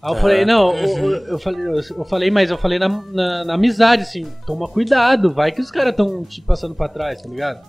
Aí eu Ah, falei, não, eu, eu- eu falei, eu falei, mas eu falei na, na, na amizade, assim, toma cuidado, vai que os caras tão te passando pra trás, tá ligado?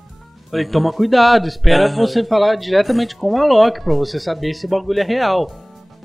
Falei, toma cuidado, espera Aham. você falar diretamente com o Alok pra você saber se o bagulho é real.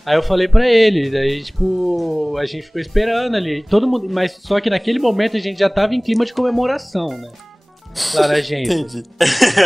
Aí eu falei pra ele, daí tipo, a gente ficou esperando ali, todo mundo, mas só que naquele momento a gente já tava em clima de comemoração, né? Lá na agência. Entendi.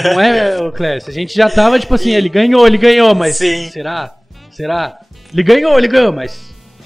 Não é, ô Clécio? A gente já tava tipo assim, ele ganhou, ele ganhou, mas Sim. será? Será? Ele ganhou, ele ganhou, mas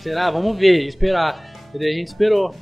será? Vamos ver, esperar. E daí a gente esperou.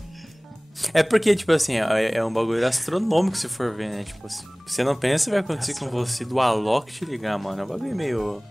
É porque, tipo assim, é é um bagulho astronômico se for ver, né? Tipo assim, você não pensa que vai acontecer com você do Alok te ligar, mano. É um bagulho meio.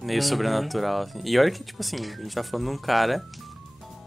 Meio sobrenatural, assim. E olha que, tipo assim, a gente tá falando de um cara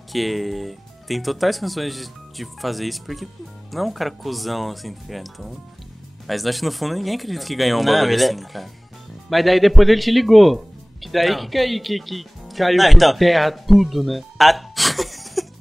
que tem totais condições de, de fazer isso porque não é um cara cuzão, assim, tá ligado? Então. Mas acho que no fundo ninguém acredita que ganhou um Não, bagulho é- assim, cara. Mas daí depois ele te ligou. Que daí Não. que, cai, que, que caiu Não, então. terra tudo, né? A-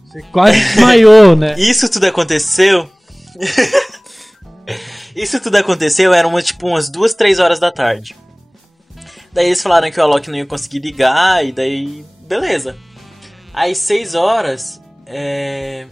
Você quase desmaiou, né? Isso tudo aconteceu. Isso tudo aconteceu, eram tipo umas duas, três horas da tarde. Daí eles falaram que o Alok não ia conseguir ligar, e daí. Beleza. Aí seis horas. É...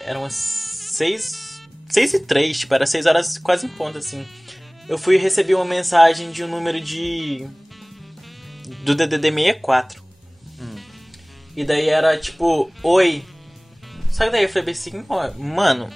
Eram umas seis. Seis e três, tipo, era seis horas quase em ponto, assim. Eu fui receber uma mensagem de um número de. Do DDD 64. E daí era tipo, oi. Só que daí eu falei assim, mano,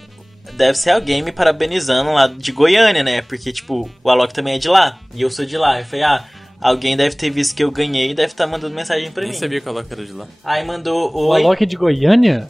deve ser alguém me parabenizando lá de Goiânia, né? Porque, tipo, o Alok também é de lá. E eu sou de lá. Eu falei, ah, alguém deve ter visto que eu ganhei e deve estar mandando mensagem pra Nem mim. sabia que o Alok era de lá. Aí mandou O oi. Alok é de Goiânia?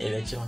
Ele é de lá.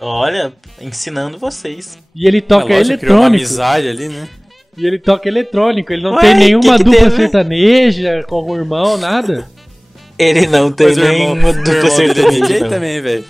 Olha, ensinando vocês. E ele A toca loja criou uma eletrônico. amizade ali, né? E ele toca eletrônico. Ele não Ué, tem nenhuma que que dupla teve? sertaneja com o irmão, nada. Ele não tem Mas o nenhuma o dupla é sertaneja. DJ também, velho.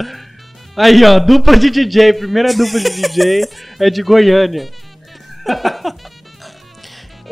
Aí, ó, dupla de DJ. Primeira dupla de DJ é de Goiânia.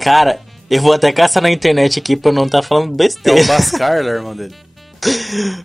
Cara, Eu vou até caçar na internet aqui pra eu não estar tá falando É besteira. o Bascarla, irmão dele.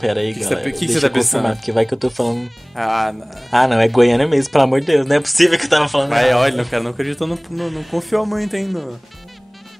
Pera aí, Que galera. você- que você tá eu confirmar, pensando? Porque vai que eu tô falando... Ah, não. Ah, não, é Goiânia mesmo, pelo amor de Deus. Não é possível que eu tava falando Mas olha, o cara não acreditou, no, no- não confiou muito ainda no,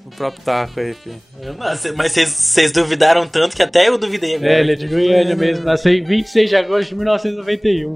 no próprio taco aí, filho. Não, Mas vocês- vocês duvidaram tanto que até eu duvidei agora. É, ele é de Goiânia mesmo. Nasceu em 26 de agosto de 1991.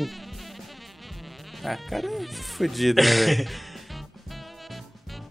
Ah, cara, é fudido, né, velho?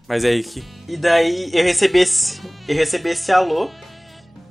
Mas aí, que. E daí eu recebi esse, eu recebi esse alô.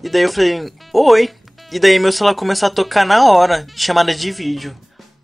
E daí eu falei, oi. E daí meu celular começou a tocar na hora, chamada de vídeo.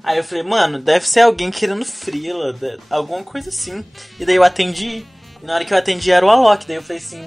Aí eu falei, mano, deve ser alguém querendo frila, alguma coisa assim. E daí eu atendi. E na hora que eu atendi era o Alok. Daí eu falei assim,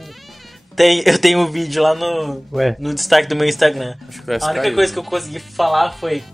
tem, eu tenho um vídeo lá no, Ué, no destaque do meu Instagram. Acho que vai A única coisa que eu consegui falar foi,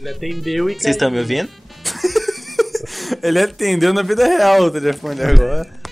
ele atendeu e vocês estão me ouvindo? Ele atendeu na vida real o telefone agora.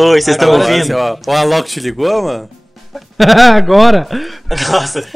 Oi, vocês estão ouvindo? ó, O Alok te ligou, mano? Agora! Nossa,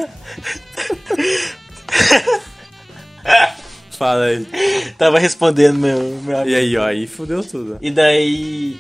Fala aí. tava respondendo meu, meu amigo. E aí, ó, aí fudeu tudo. E daí.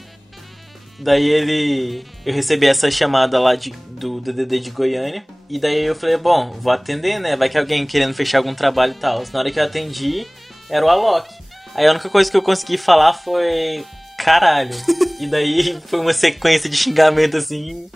Daí ele. Eu recebi essa chamada lá de, do DDD de Goiânia. E daí eu falei, bom, vou atender, né? Vai que alguém querendo fechar algum trabalho e tal. Na hora que eu atendi, era o Alok. Aí a única coisa que eu consegui falar foi. Caralho. e daí foi uma sequência de xingamento assim.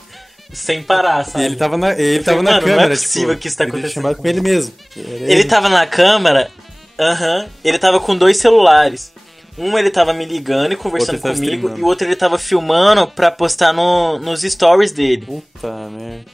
Sem parar, E sabe? ele tava na, ele tava falei, na mano, não é câmera, possível tipo, que isso tá ele acontecendo chamado com ele mesmo. Era Ele tava na câmera, aham. ele tava com dois celulares. Um ele tava me ligando e conversando ele comigo, streamando. e o outro ele tava filmando pra postar no, nos stories dele. Puta merda.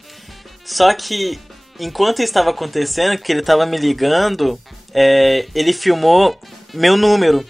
Só que enquanto isso estava acontecendo, que ele tava me ligando, é, ele filmou meu número.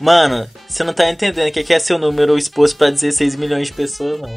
Mano, você não tá entendendo o que é seu número exposto pra 16 milhões de pessoas, não.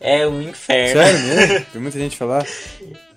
É um inferno. Sério mesmo? Tem muita gente falar.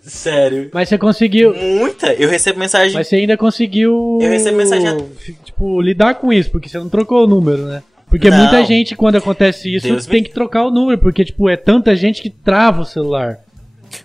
Sério. Mas você conseguiu. Muita. Eu recebo mensagem. Mas você ainda conseguiu. Eu recebi mensagem- Tipo, lidar com isso, porque você não trocou o número, né? Porque Não. muita gente, quando acontece isso, Deus tem me- que trocar o número, porque, tipo, é tanta gente que trava o celular.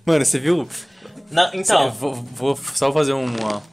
Mano, você viu? Não, então. Vou, vou só fazer um,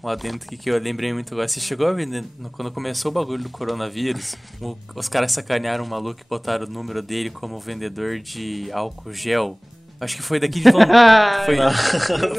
um adendo aqui que eu lembrei muito agora. Você chegou a ver, né, no- quando começou o bagulho do coronavírus, o- os caras sacanearam o maluco e botaram o número dele como vendedor de álcool gel. Acho que foi daqui de Londres. Foi,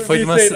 foi de uma ci-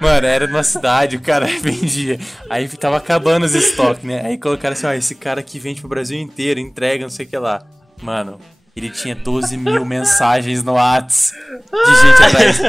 Mano, era de uma cidade, o cara vendia. Aí tava acabando os estoques, né? Aí colocaram assim, ó, esse cara aqui vende pro Brasil inteiro, entrega, não sei o que lá. Mano, ele tinha 12 mil mensagens no Whats de gente atrás.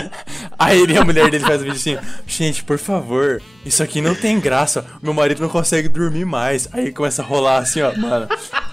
Aí ele, a mulher dele faz o vídeo assim, gente, por favor, isso aqui não tem graça. Meu marido não consegue dormir mais. Aí começa a rolar assim, ó, mano,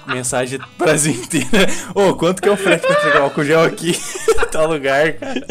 mensagem Brasil inteiro. Ô, quanto que é o frete pra entregar o álcool gel aqui? Tal lugar, cara.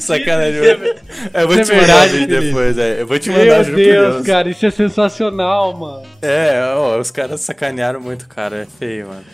Sacanagem, mano. Eu vou te é mandar o vídeo depois, é. Eu vou te mandar, Meu juro Deus, Deus. cara, isso é sensacional, mano. É, ó, os caras sacanearam muito, cara. É feio, mano.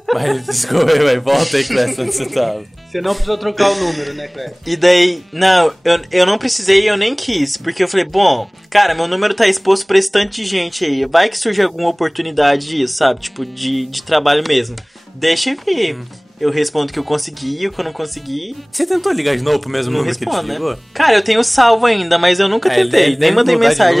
Mas desculpa aí, vai. Volta aí, Clécio, onde você tava. Você não precisou trocar o número, né, Cléber? E daí, não, eu, eu não precisei e eu nem quis, porque eu falei, bom, cara, meu número tá exposto pra esse tanto de gente aí, vai que surge alguma oportunidade disso, sabe? Tipo, de, de trabalho mesmo. Deixa eu vir. Hum. Eu respondo que eu consegui, o que eu não consegui, Você tentou ligar de novo pro mesmo não número que ele te respondo, né? ligou? Cara, eu tenho salvo ainda, mas eu nunca ele- tentei, ele nem mandei mensagem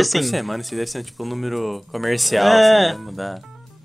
assim. semana, isso deve ser tipo um número comercial, É. assim, né? Mudar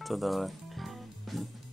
toda hora.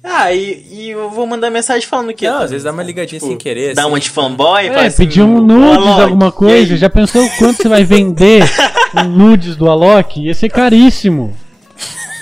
Ah, e, e eu vou mandar mensagem falando que. Não, às vezes dá uma ligadinha sem querer. Dá assim. uma de fanboy, É, assim, pedir um "Ô, nudes, alguma coisa. aí?" Já pensou o quanto você vai vender um nudes do Alok? Ia ser caríssimo.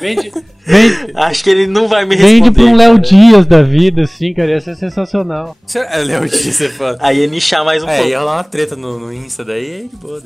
Vende, vende, Acho que ele não vai me responder. vende pra um Léo. Dias da vida, assim, cara. Ia ser sensacional. Será- É, Léo Dias, você fala. Aí ia nichar mais um É, pouco. ia rolar uma treta no, no Insta daí, aí de boa.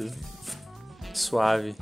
Suave.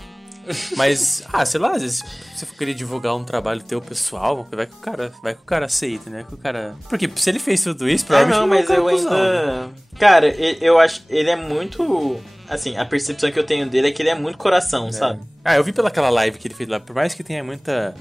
Mas, ah, sei lá, às vezes se você for querer divulgar um trabalho teu pessoal, vai que o cara, vai que o cara aceita, né? Que o cara... Porque se ele fez tudo isso, Ah, provavelmente não, ele é mas eu né? ainda. Cara, eu acho. Ele é muito. Assim, a percepção que eu tenho dele é que ele é muito coração, sabe? Ah, eu vi pelaquela live que ele fez lá, por mais que tenha muita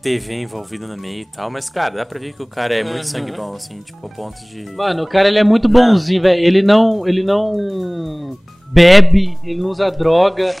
TV envolvida no meio e tal, mas, cara, dá pra ver que o cara é muito Uhum. sangue bom, assim, tipo, ao ponto de... Mano, o cara ele é muito bonzinho, velho. Ele não, ele não bebe, ele não usa droga,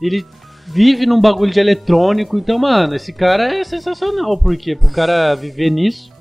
ele vive num bagulho de eletrônico. Então, mano, esse cara é sensacional, porque pro cara viver nisso.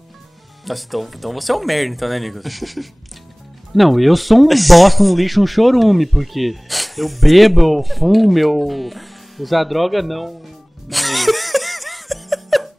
Nossa, então, então você é um merda, então, né, Nicolas? Não, eu sou um bosta, um lixo, um chorume, porque eu bebo, eu fumo, eu Usar droga não. Mas,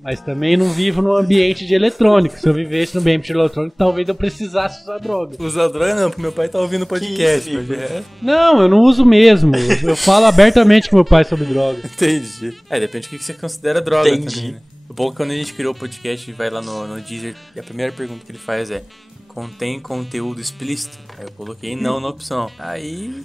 mas também não vivo num ambiente de eletrônico. Se eu vivesse num ambiente de eletrônico, talvez eu precisasse usar droga. Usar droga não, porque meu pai tá ouvindo o podcast. isso, mas resto- Não, eu não uso mesmo. Eu, falo abertamente com meu pai sobre droga. Entendi. É, depende do que você considera droga Entendi. também, né? O bom é que quando a gente criou o podcast e vai lá no, no Deezer, e a primeira pergunta que ele faz é contém conteúdo explícito? Aí eu coloquei não na opção. Aí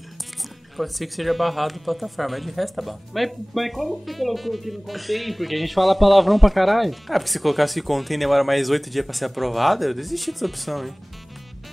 pode ser que seja barrado a plataforma, mas de resto tá bom. Mas, mas como que você colocou que não contém? Porque a gente fala palavrão pra caralho. Ah, porque se colocasse que contém demora mais 8 dias pra ser aprovada, eu desisti dessa opção, hein?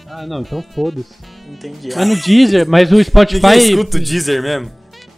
Ah, não, então foda-se. Entendi. Mas no Deezer, mas o Ninguém Spotify. escuta o Deezer mesmo?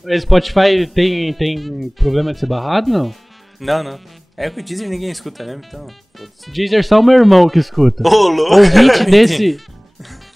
O Spotify tem, tem problema de ser barrado, não? Não, não. É que o Deezer ninguém escuta mesmo, então. foda-se. Deezer só o meu irmão que escuta. Ô, louco. ouvinte desse.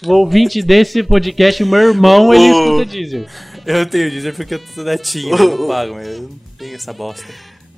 O ouvinte desse podcast, o meu irmão, ele Ô. escuta Deezer. Eu tenho Deezer porque eu tô da TIM, eu não pago, mas eu não tenho essa bosta.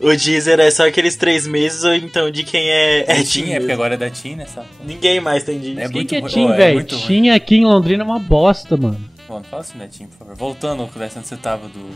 O Deezer é só aqueles três meses ou então de quem é, é É TIM é porque agora é da TIM, né? Sabe? Ninguém mais tem Deezer. É Quem muito que é ruim. Tim, é velho? ruim. Tim aqui em Londrina é uma bosta, mano. Não fala assim da TIM, por favor. Voltando ao onde você tava do,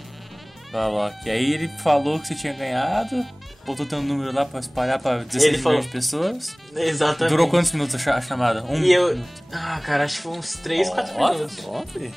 do Alok. Aí ele falou que você tinha ganhado, botou teu número lá pra espalhar pra 16 Ele milhões falou. de pessoas. Exatamente. Durou quantos minutos a cha- a chamada? Um E eu. minuto. Ah, cara, acho que foi uns 3, 4 Ó, minutos. top.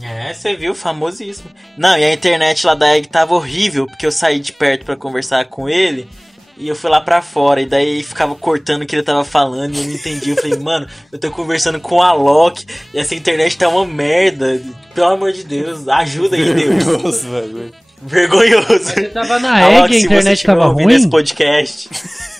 É, você viu, famosíssimo. Não, e a internet lá da Egg tava horrível, porque eu saí de perto pra conversar com ele. E eu fui lá pra fora, e daí ficava cortando o que ele tava falando e eu não entendi. Eu falei, mano, eu tô conversando com a Loki e essa internet tá uma merda. Pelo amor de Deus, ajuda aí, Deus. Vergonhoso, bagulho. Vergonhoso. Você tava na Alok, egg e a internet tava ouvindo ruim? esse podcast.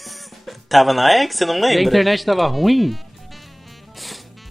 tava na Egg, você não E a lembra? internet tava ruim?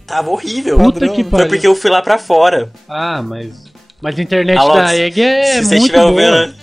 Tava horrível. Puta Padrão. que Foi pariu. porque eu fui lá pra fora. Ah, mas. Mas a internet Alok, da egg é se você muito estiver boa. ouvindo.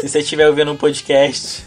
se você estiver ouvindo um podcast.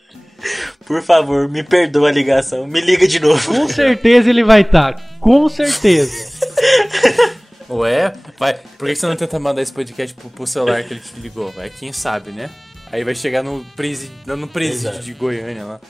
Por favor, me perdoa a ligação. Me liga de novo. Com certeza ele vai estar. Com certeza. Ué, vai. Por que você não tenta mandar esse podcast pro, pro celular que ele te ligou? Vai, quem sabe, né? Aí vai chegar no, presi, no presídio Exato. de Goiânia lá.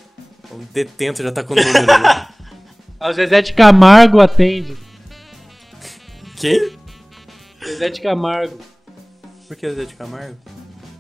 O detento já tá com o número. Ah, O Zezé de Camargo atende. Quem? Zezé de Camargo. Por que Zé de Camargo?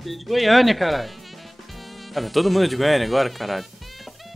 Ele é de Goiânia, caralho. Ah, mas todo mundo é de Goiânia agora, caralho.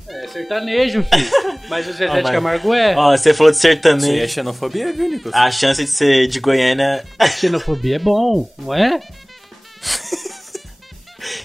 É sertanejo, filho. Mas o Zezé Ah, de Camargo é. Ó, você falou de Isso aí é sertanejo. xenofobia, viu, Nicolas? A chance de ser de Goiânia. Xenofobia é bom, não é?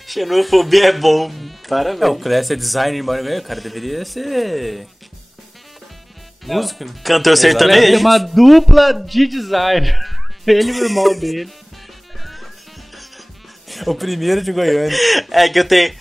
Xenofobia é bom. É, o Parabéns. Clécio é designer e mora em Goiânia, o cara deveria ser. Músico, né? Cantor Exato. Ele é sertanejo. uma dupla de design. Ele e o irmão dele. O primeiro de Goiânia. É que eu tenho.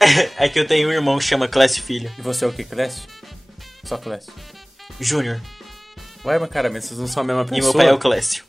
É que eu tenho um irmão que chama Clécio Filho. E você é o que, Clécio? Só Clécio. Júnior. Ué, mas cara, mas vocês não são a mesma E pessoa. meu pai é o Clécio.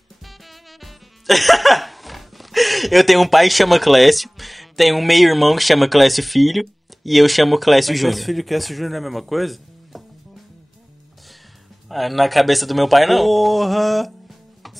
eu tenho um pai que chama Clécio. Tenho um meio-irmão que chama Clécio Filho. E eu chamo Clécio Júnior. Clécio Filho e Clécio Júnior não é a mesma coisa? Ah, na cabeça do meu pai, não. Porra!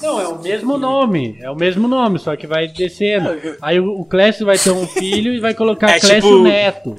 Não, é o mesmo nome. É o mesmo nome, só que vai descendo. Aí o, Clécio vai ter um filho e vai colocar É Clécio tipo- Neto.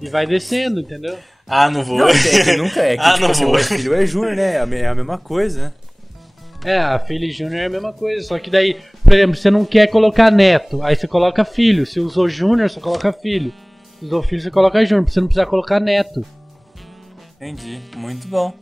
E vai descendo, entendeu? Ah, não vou. Não, é que nunca é. Que, Ah, tipo não assim, vou. o filho é Júnior, né? É é a mesma coisa, né? É, a filha e Júnior é a mesma coisa. Só que daí, por exemplo, você não quer colocar neto, aí você coloca filho. Se usou Júnior, você coloca filho. Se usou filho, você coloca Júnior, pra você não precisar colocar neto. Entendi. Muito bom.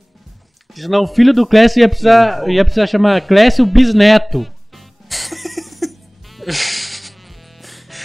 Senão o filho do Clécio ia precisar, ia precisar chamar Clécio Bisneto.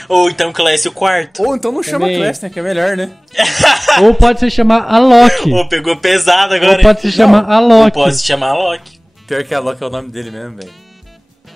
Ou então Clécio quarto. Ou então não chama Também. Clécio, né? Que é melhor, né? Ou pode se chamar Alok. Ou pegou pesado agora. Ou pode se chamar Ou Alok. pode se chamar Loki. Pior que a Loki é o nome dele mesmo, velho.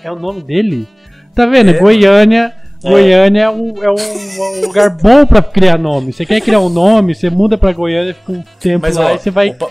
É o nome dele? Tá vendo? É, Goiânia. É. Goiânia é um, é, um, é um lugar bom pra criar nome. Você quer criar um nome, você muda pra Goiânia, fica um tempo Mas, lá ó, e você vai. o pa-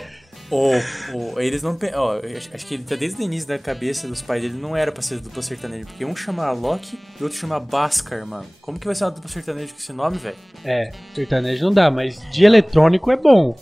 o- o- eles não. Ó, acho, que ele tá desde o início da cabeça dos pais dele, não era pra ser dupla sertaneja. Porque um chama Alok e o outro chama Bhaskar, mano. Como que vai ser uma dupla sertaneja com esse nome, velho? É, sertanejo não dá, mas de eletrônico é bom.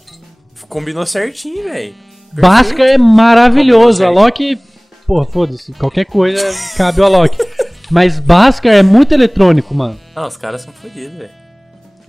Combinou certinho, velho. Bhaskar é maravilhoso. Como Alok, pô, foda-se, qualquer coisa cabe o Alok. Mas Bhaskar é muito eletrônico, mano. Ah, os caras são fodidos, velho.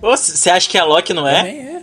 Você acha que é Loki, não é? Também é.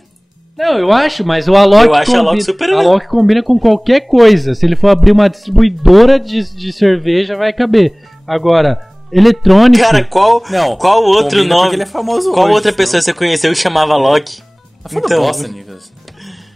Não, eu acho, mas o Alok Eu acho o combina, Alok super- Alok combina com qualquer coisa. Se ele for abrir uma distribuidora de, de cerveja, vai caber. Agora, eletrônico. Cara, qual, Não, qual outro nome? ele é famoso Qual hoje, outra senão- pessoa você conheceu que chamava Loki? Tá Então- bosta, Nicolas.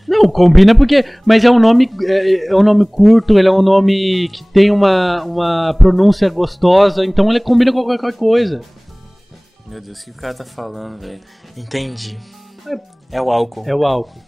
Não, combina porque. Mas é um nome. É, é um nome curto, ele é um nome que tem uma, uma pronúncia gostosa, então ele combina com qualquer coisa. Meu Deus, o que o cara tá falando, velho? Entendi. É o álcool. É o álcool.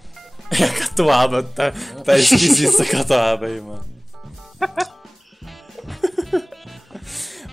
É a catuaba, tá, tá esquisito essa catuaba aí, mano.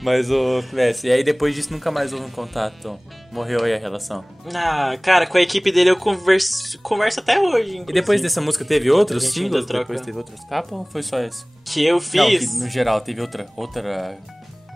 Mas o Clécio, e aí depois disso nunca mais houve um contato. Morreu aí a relação. Ah, cara, com a equipe dele eu converso, converso até hoje. E inclusive. depois dessa música teve outros singles? Depois teve outras capas ou foi só esse? Que eu Não, fiz no geral teve outra. outra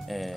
é...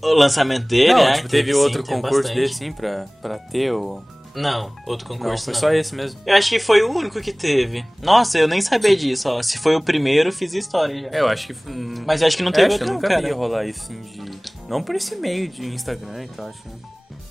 o lançamento dele, Não, né? tipo, teve sim, outro concurso desse, sim, pra, pra ter o. Não, outro Não, concurso foi não. só esse mesmo. Eu acho que foi o único que teve. Nossa, eu nem sabia disso, ó. Se foi o primeiro, fiz história já. É, eu acho que. foi- Mas eu acho que não É, teve acho que outro, eu não, nunca cara. rolar isso assim de. Não por esse meio de Instagram, então acho que.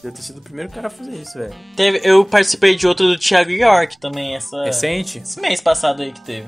Deve ter sido o primeiro cara a fazer isso, velho. Teve, eu participei de outro do Thiago York também, essa... Recente? esse mês passado aí que teve.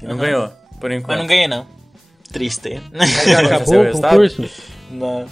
E não Aham. ganhou, por enquanto. Mas não ganhei, não. Triste. Acabou o concurso? Não.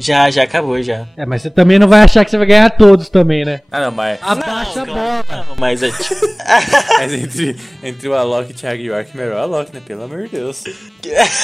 Já, já acabou, já. É, mas você também não vai achar que você vai ganhar todos também, né? Ah, não, mas. Abaixa a bola. Não, mas é tipo... Mas entre, entre o Alok e o Thiago York, melhor o Alok, né? Pelo amor de Deus.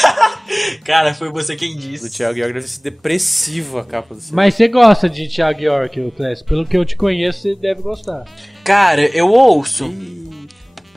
Cara, foi você quem O disse. Thiago York deve ser depressivo a capa do seu. Mas você gosta de Thiago York, o Clécio. Pelo que eu te conheço, você deve gostar. Cara, eu ouço. Ih,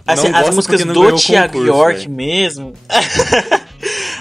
Assim, não as gosto músicas do o Thiago concurso, York velho. mesmo.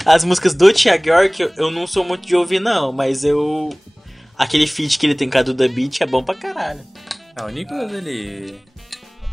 as músicas do Thiago York eu, não sou muito de ouvir, não, mas eu. Aquele feat que ele tem com a Duda Beat é bom pra caralho. Ah, o Nicolas, ele.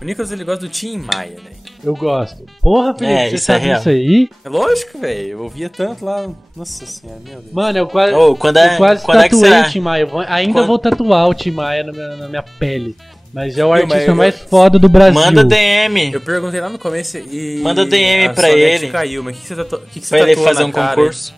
O Nicolas, ele gosta do Tim Maia, velho. Eu gosto. Porra, Felipe, É, você isso é sabe real. isso aí? É lógico, velho. Eu ouvia tanto lá. Nossa senhora, meu Deus. Mano, eu quase, Ô, quando é- eu quase quando é que tatuei será? o Tim Maia. Ainda Quando- vou tatuar o Tim Maia na minha, na minha pele. Mas é o artista mas eu- mais foda do Brasil. Manda DM Eu perguntei lá no começo e. Manda DM a pra sua net ele. caiu, mas o que, que você tatuou? O que, que você pra ele tatuou fazer na um cara? concurso.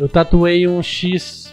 Eu tatuei um X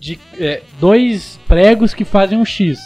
de é, dois pregos que fazem um X.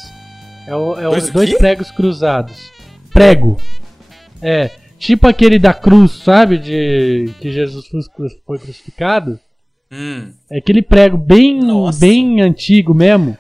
É, o- é o- Dois o dois quê? pregos cruzados. Prego. É, tipo aquele da cruz, sabe? De que Jesus foi foi crucificado. Hum. É aquele prego bem, Nossa. bem antigo mesmo,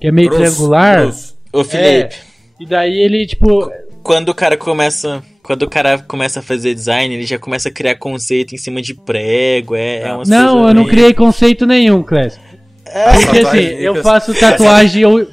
que é meio grosso, triangular. grosso. Ô, Felipe, E daí ele, tipo, quando o cara começa. Quando o cara começa a fazer design, ele já começa a criar conceito em cima de prego, é, é umas Não, eu não meio- criei conceito nenhum, Clécio. Porque assim, Tatuagem, eu faço tatuagem. Eu,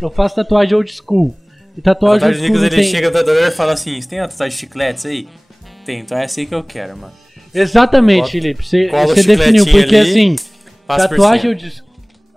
eu faço tatuagem old school. E tatuagem old school ele tem. chega no tatuador e fala assim: Você tem uma tatuagem de chicletes aí? Tem, então é assim que eu quero, mano. Exatamente, Bota- Felipe. Você, você definiu, porque ali, assim, tatuagem old,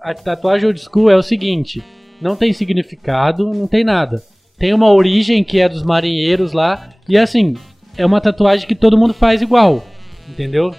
a tatuagem old school é o seguinte: não tem significado, não tem nada. Tem uma origem que é dos marinheiros lá, e assim, é uma tatuagem que todo mundo faz igual, entendeu?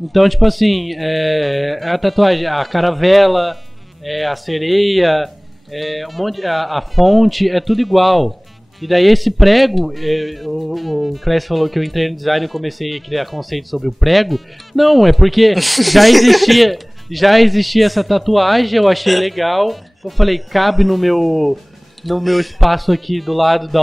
Então, tipo assim, é, a tatuagem, a caravela, é, a sereia, é, um monte, a, a fonte, é tudo igual. E daí esse prego, é, o, o falou que eu entrei no design e comecei a criar conceitos sobre o prego. Não, é porque já existia, já existia essa tatuagem, eu achei legal. Eu falei, cabe no meu no meu espaço aqui do lado da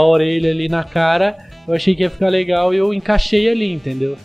orelha ali na cara. Eu achei que ia ficar legal e eu encaixei ali, entendeu?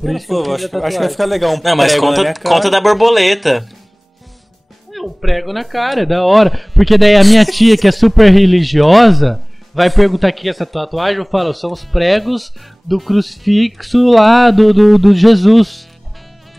Por isso que eu Pô, acho, acho que vai ficar legal um Não, mas prego na conta, conta da borboleta. É um prego na cara, é da hora. Porque daí a minha tia, que é super religiosa, vai perguntar aqui essa tatuagem. Eu falo, são os pregos do crucifixo lá do, do, do Jesus.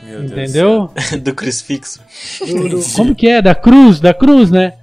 Meu Deus do Entendeu? do crucifixo. Do- do- como que é? Da cruz, da cruz, né?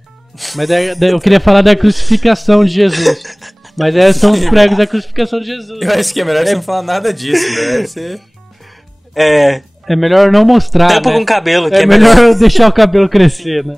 Mas da- da- eu queria falar da crucificação de Jesus. Mas é, são os pregos da crucificação de Jesus. Eu acho que é melhor você não falar nada disso, né? Você... É. É melhor não mostrar. Tampa né? com cabelo, que É é, melhor melhor. deixar o cabelo crescer, né?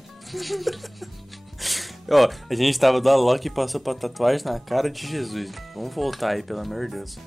Ó, a gente tava do Alok e passou pra tatuagem na cara de Jesus. Vamos voltar aí, pelo amor de Deus.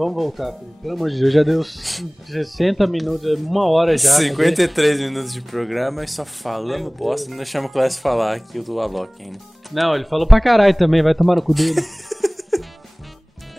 Vamos voltar, Felipe. Pelo amor de Deus, já deu 60 minutos, uma hora já. 53 minutos de programa e só falando bosta. Não deixamos o Clássico falar aqui o do Alok ainda. Não, ele falou pra caralho também, vai tomar no cu dele.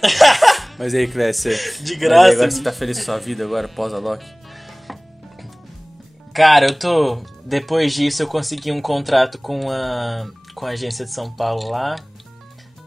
Mas aí, Clécio, De mas aí graça. agora você tá feliz com sua vida agora, pós-Alok? Cara, eu tô. Depois disso, eu consegui um contrato com a, com a agência de São Paulo lá.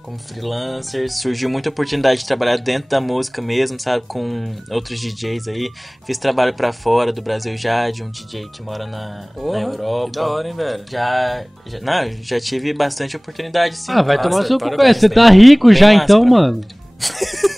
Como freelancer, surgiu muita oportunidade de trabalhar dentro da música mesmo, sabe, com outros DJs aí. Fiz trabalho para fora do Brasil já, de um DJ que mora na, Porra, na Europa. Que da hora, hein, velho? Já, já, não, já tive bastante oportunidade sim. Ah, vai Massa, tomar seu cu, parabéns, Você tá rico bem já massa, então, mano.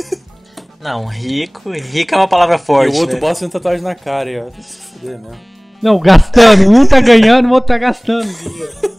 Não, rico, rico é uma palavra E forte. o outro né? bosta tatuagem na cara ó. Tem que se fuder mesmo. Não, gastando. Um tá ganhando, o outro tá gastando. dinheiro.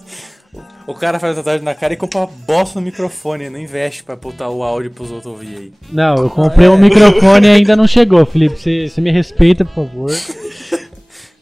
O cara faz tatuagem na cara e compra uma bosta no microfone, não investe pra botar o áudio pros outros ouvir aí. Não, eu comprei é. um microfone e ainda não chegou, Felipe. Você você me respeita, por favor.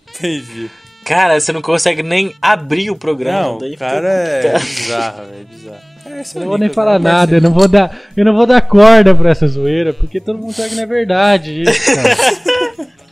Entendi. Cara, você não consegue nem abrir o programa. Não, daí o cara é bizarro, velho, é bizarro. É, esse é Eu não vou nem Nicolas, falar né, nada, eu não vou dar, eu não vou dar corda pra essa zoeira, porque todo mundo sabe que não é verdade isso, cara.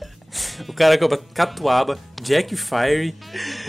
O cara compra catuaba, Jack Fire,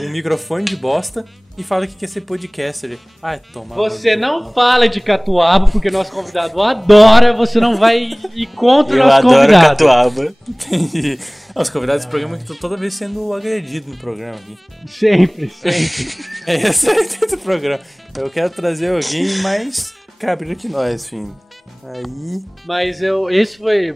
um microfone de bosta e fala que quer ser podcaster. Ai, toma. Você não fala de catuaba porque nosso convidado adora, você não vai ir contra o Eu nosso adoro convidado. catuaba. Entendi. Ah, Os convidados do programa que estão toda vez sendo agredidos no programa aqui. Sempre, sempre. É esse aí dentro do programa. Eu quero trazer alguém mais cabreiro que nós, filho. Aí. Mas eu, esse foi,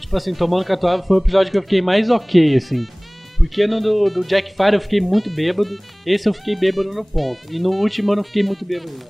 tipo assim, tomando catuaba foi o episódio que eu fiquei mais ok, assim. Porque no do, do Jack Fire eu fiquei muito bêbado, esse eu fiquei bêbado no ponto. E no último eu não fiquei muito bêbado, não.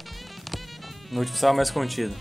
No último estava mais contido.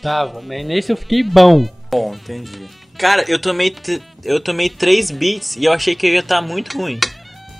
Tava, mas nesse eu fiquei bom. Bom, entendi. Cara, eu tomei, eu tomei 3 beats e eu achei que eu ia estar muito ruim.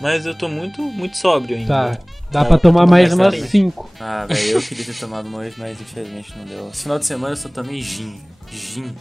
Mas eu tô muito, muito sóbrio ainda. Tá. Dá Tá, pra tomar mais umas aí. 5. Ah, velho, eu queria ter tomado mais, mas infelizmente não deu. Esse final de semana eu só tomei gin. Gin.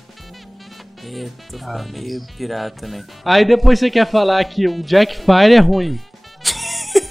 E tô ficando Ah, meio pirata também. Aí depois você quer falar que o Jack Fire é ruim.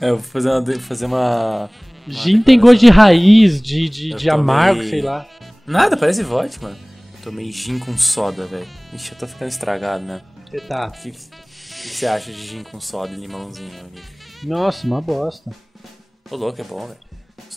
É, eu vou fazer uma. Fazer uma... Gin tem gosto de raiz, de, de, Eu de amargo, tomei- sei lá. Nada, parece vodka, mano. Tomei gin com soda, velho. Ixi, eu tô ficando estragado, né? Você tá. O que, que você acha de gin com soda e limãozinho, Nico? Nossa, uma bosta. Ô, louco, é bom, velho.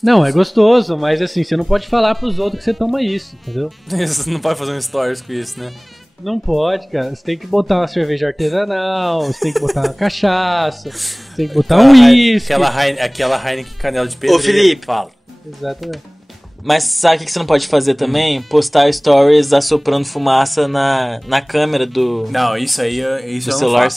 Não, é gostoso, mas assim, você não pode falar pros outros que você toma isso, entendeu? Você não pode fazer um stories com isso, né? Não pode, cara. Você tem que botar uma cerveja artesanal, você tem que botar uma cachaça, você tem que botar um Aquela Heine- uísque. Aquela, Heine- aquela Heineken canela de pedra. Felipe. Fala. Exatamente. Mas sabe o que você não pode fazer também? Postar stories assoprando fumaça na, na câmera do. Não, isso aí, isso Do eu celular, não faço.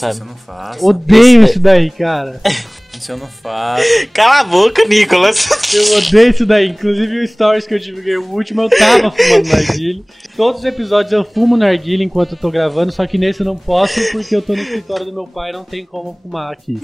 sabe? Isso eu não faço. Odeio Esse- isso daí, cara. Isso eu não faço. Cala a boca, Nicolas! Eu odeio isso daí. Inclusive o stories que eu divulguei, o último eu tava fumando narguilha. Todos os episódios eu fumo narguilha enquanto eu tô gravando, só que nesse eu não posso porque eu tô no escritório do meu pai e não tem como fumar aqui.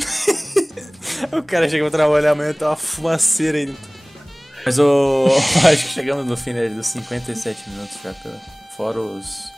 o cara chega pra trabalhar amanhã e tá uma fumaceira aí. Mas o. Acho que chegamos no fim né, dos 57 minutos já, pela- fora os.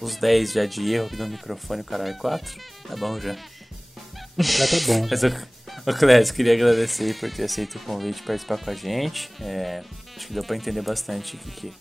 Os 10 já de erro aqui do microfone, o caralho, 4. Tá bom já. Já tá bom. Mas, ô Clécio, queria agradecer por ter aceito o convite de participar com a gente. É, acho que deu pra entender bastante o que, que,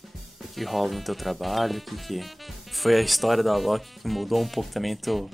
o que rola no teu trabalho, o que, que foi a história da Alok que mudou um pouco também teu,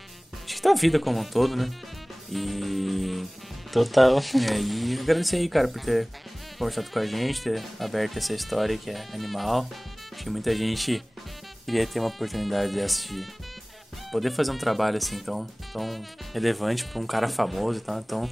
acho que tua vida como um todo, né? E, Total. é, e agradecer aí, cara, por ter conversado com a gente, ter aberto essa história que é animal. Acho que muita gente queria ter uma oportunidade dessa de poder fazer um trabalho assim tão, tão relevante pra um cara famoso e tal. Então,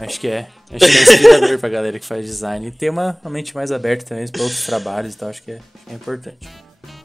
acho que é. Acho que é inspirador pra galera que faz design e ter uma, uma mente mais aberta também pra outros trabalhos e tal. Acho que é, acho que é importante.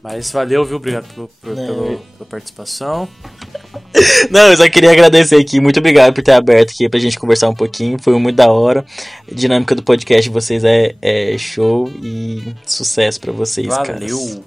Mas valeu, viu? Obrigado por- Não, pelo- pela participação. Não, eu só queria agradecer aqui. Muito obrigado por ter aberto aqui pra gente conversar um pouquinho. Foi muito da hora. A dinâmica do podcast de vocês é, é show e sucesso pra vocês, cara. Valeu!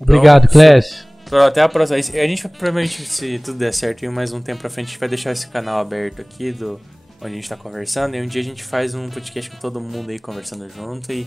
Obrigado, Pronto. Clécio. Então, Até a próxima. A gente provavelmente, se tudo der certo, em mais um tempo pra frente, a gente vai deixar esse canal aberto aqui do onde a gente tá conversando. E um dia a gente faz um podcast com todo mundo aí conversando junto e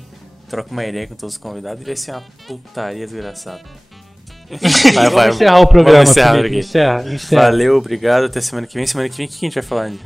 troca uma ideia com todos os convidados e vai ser uma putaria desgraçada. Vai, Vamos encerrar o programa, Vamos encerrar Felipe. Encerra, encerra. Valeu, obrigado. Até semana que vem. Semana que vem, o que a gente vai falar? Andy?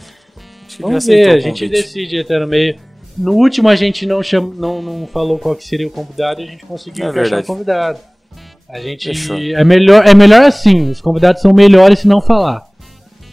Acho que Vamos ver, a gente decide até no meio. No último a gente não, cham... não, não falou qual que seria o convidado e a gente conseguiu É encaixar o convidado. A gente Fechou. é melhor, é melhor assim, os convidados são melhores se não falar.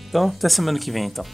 Então, até semana que vem, então.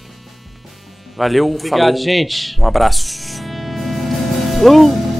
Valeu, Obrigado, falou. gente. Um abraço. Uh!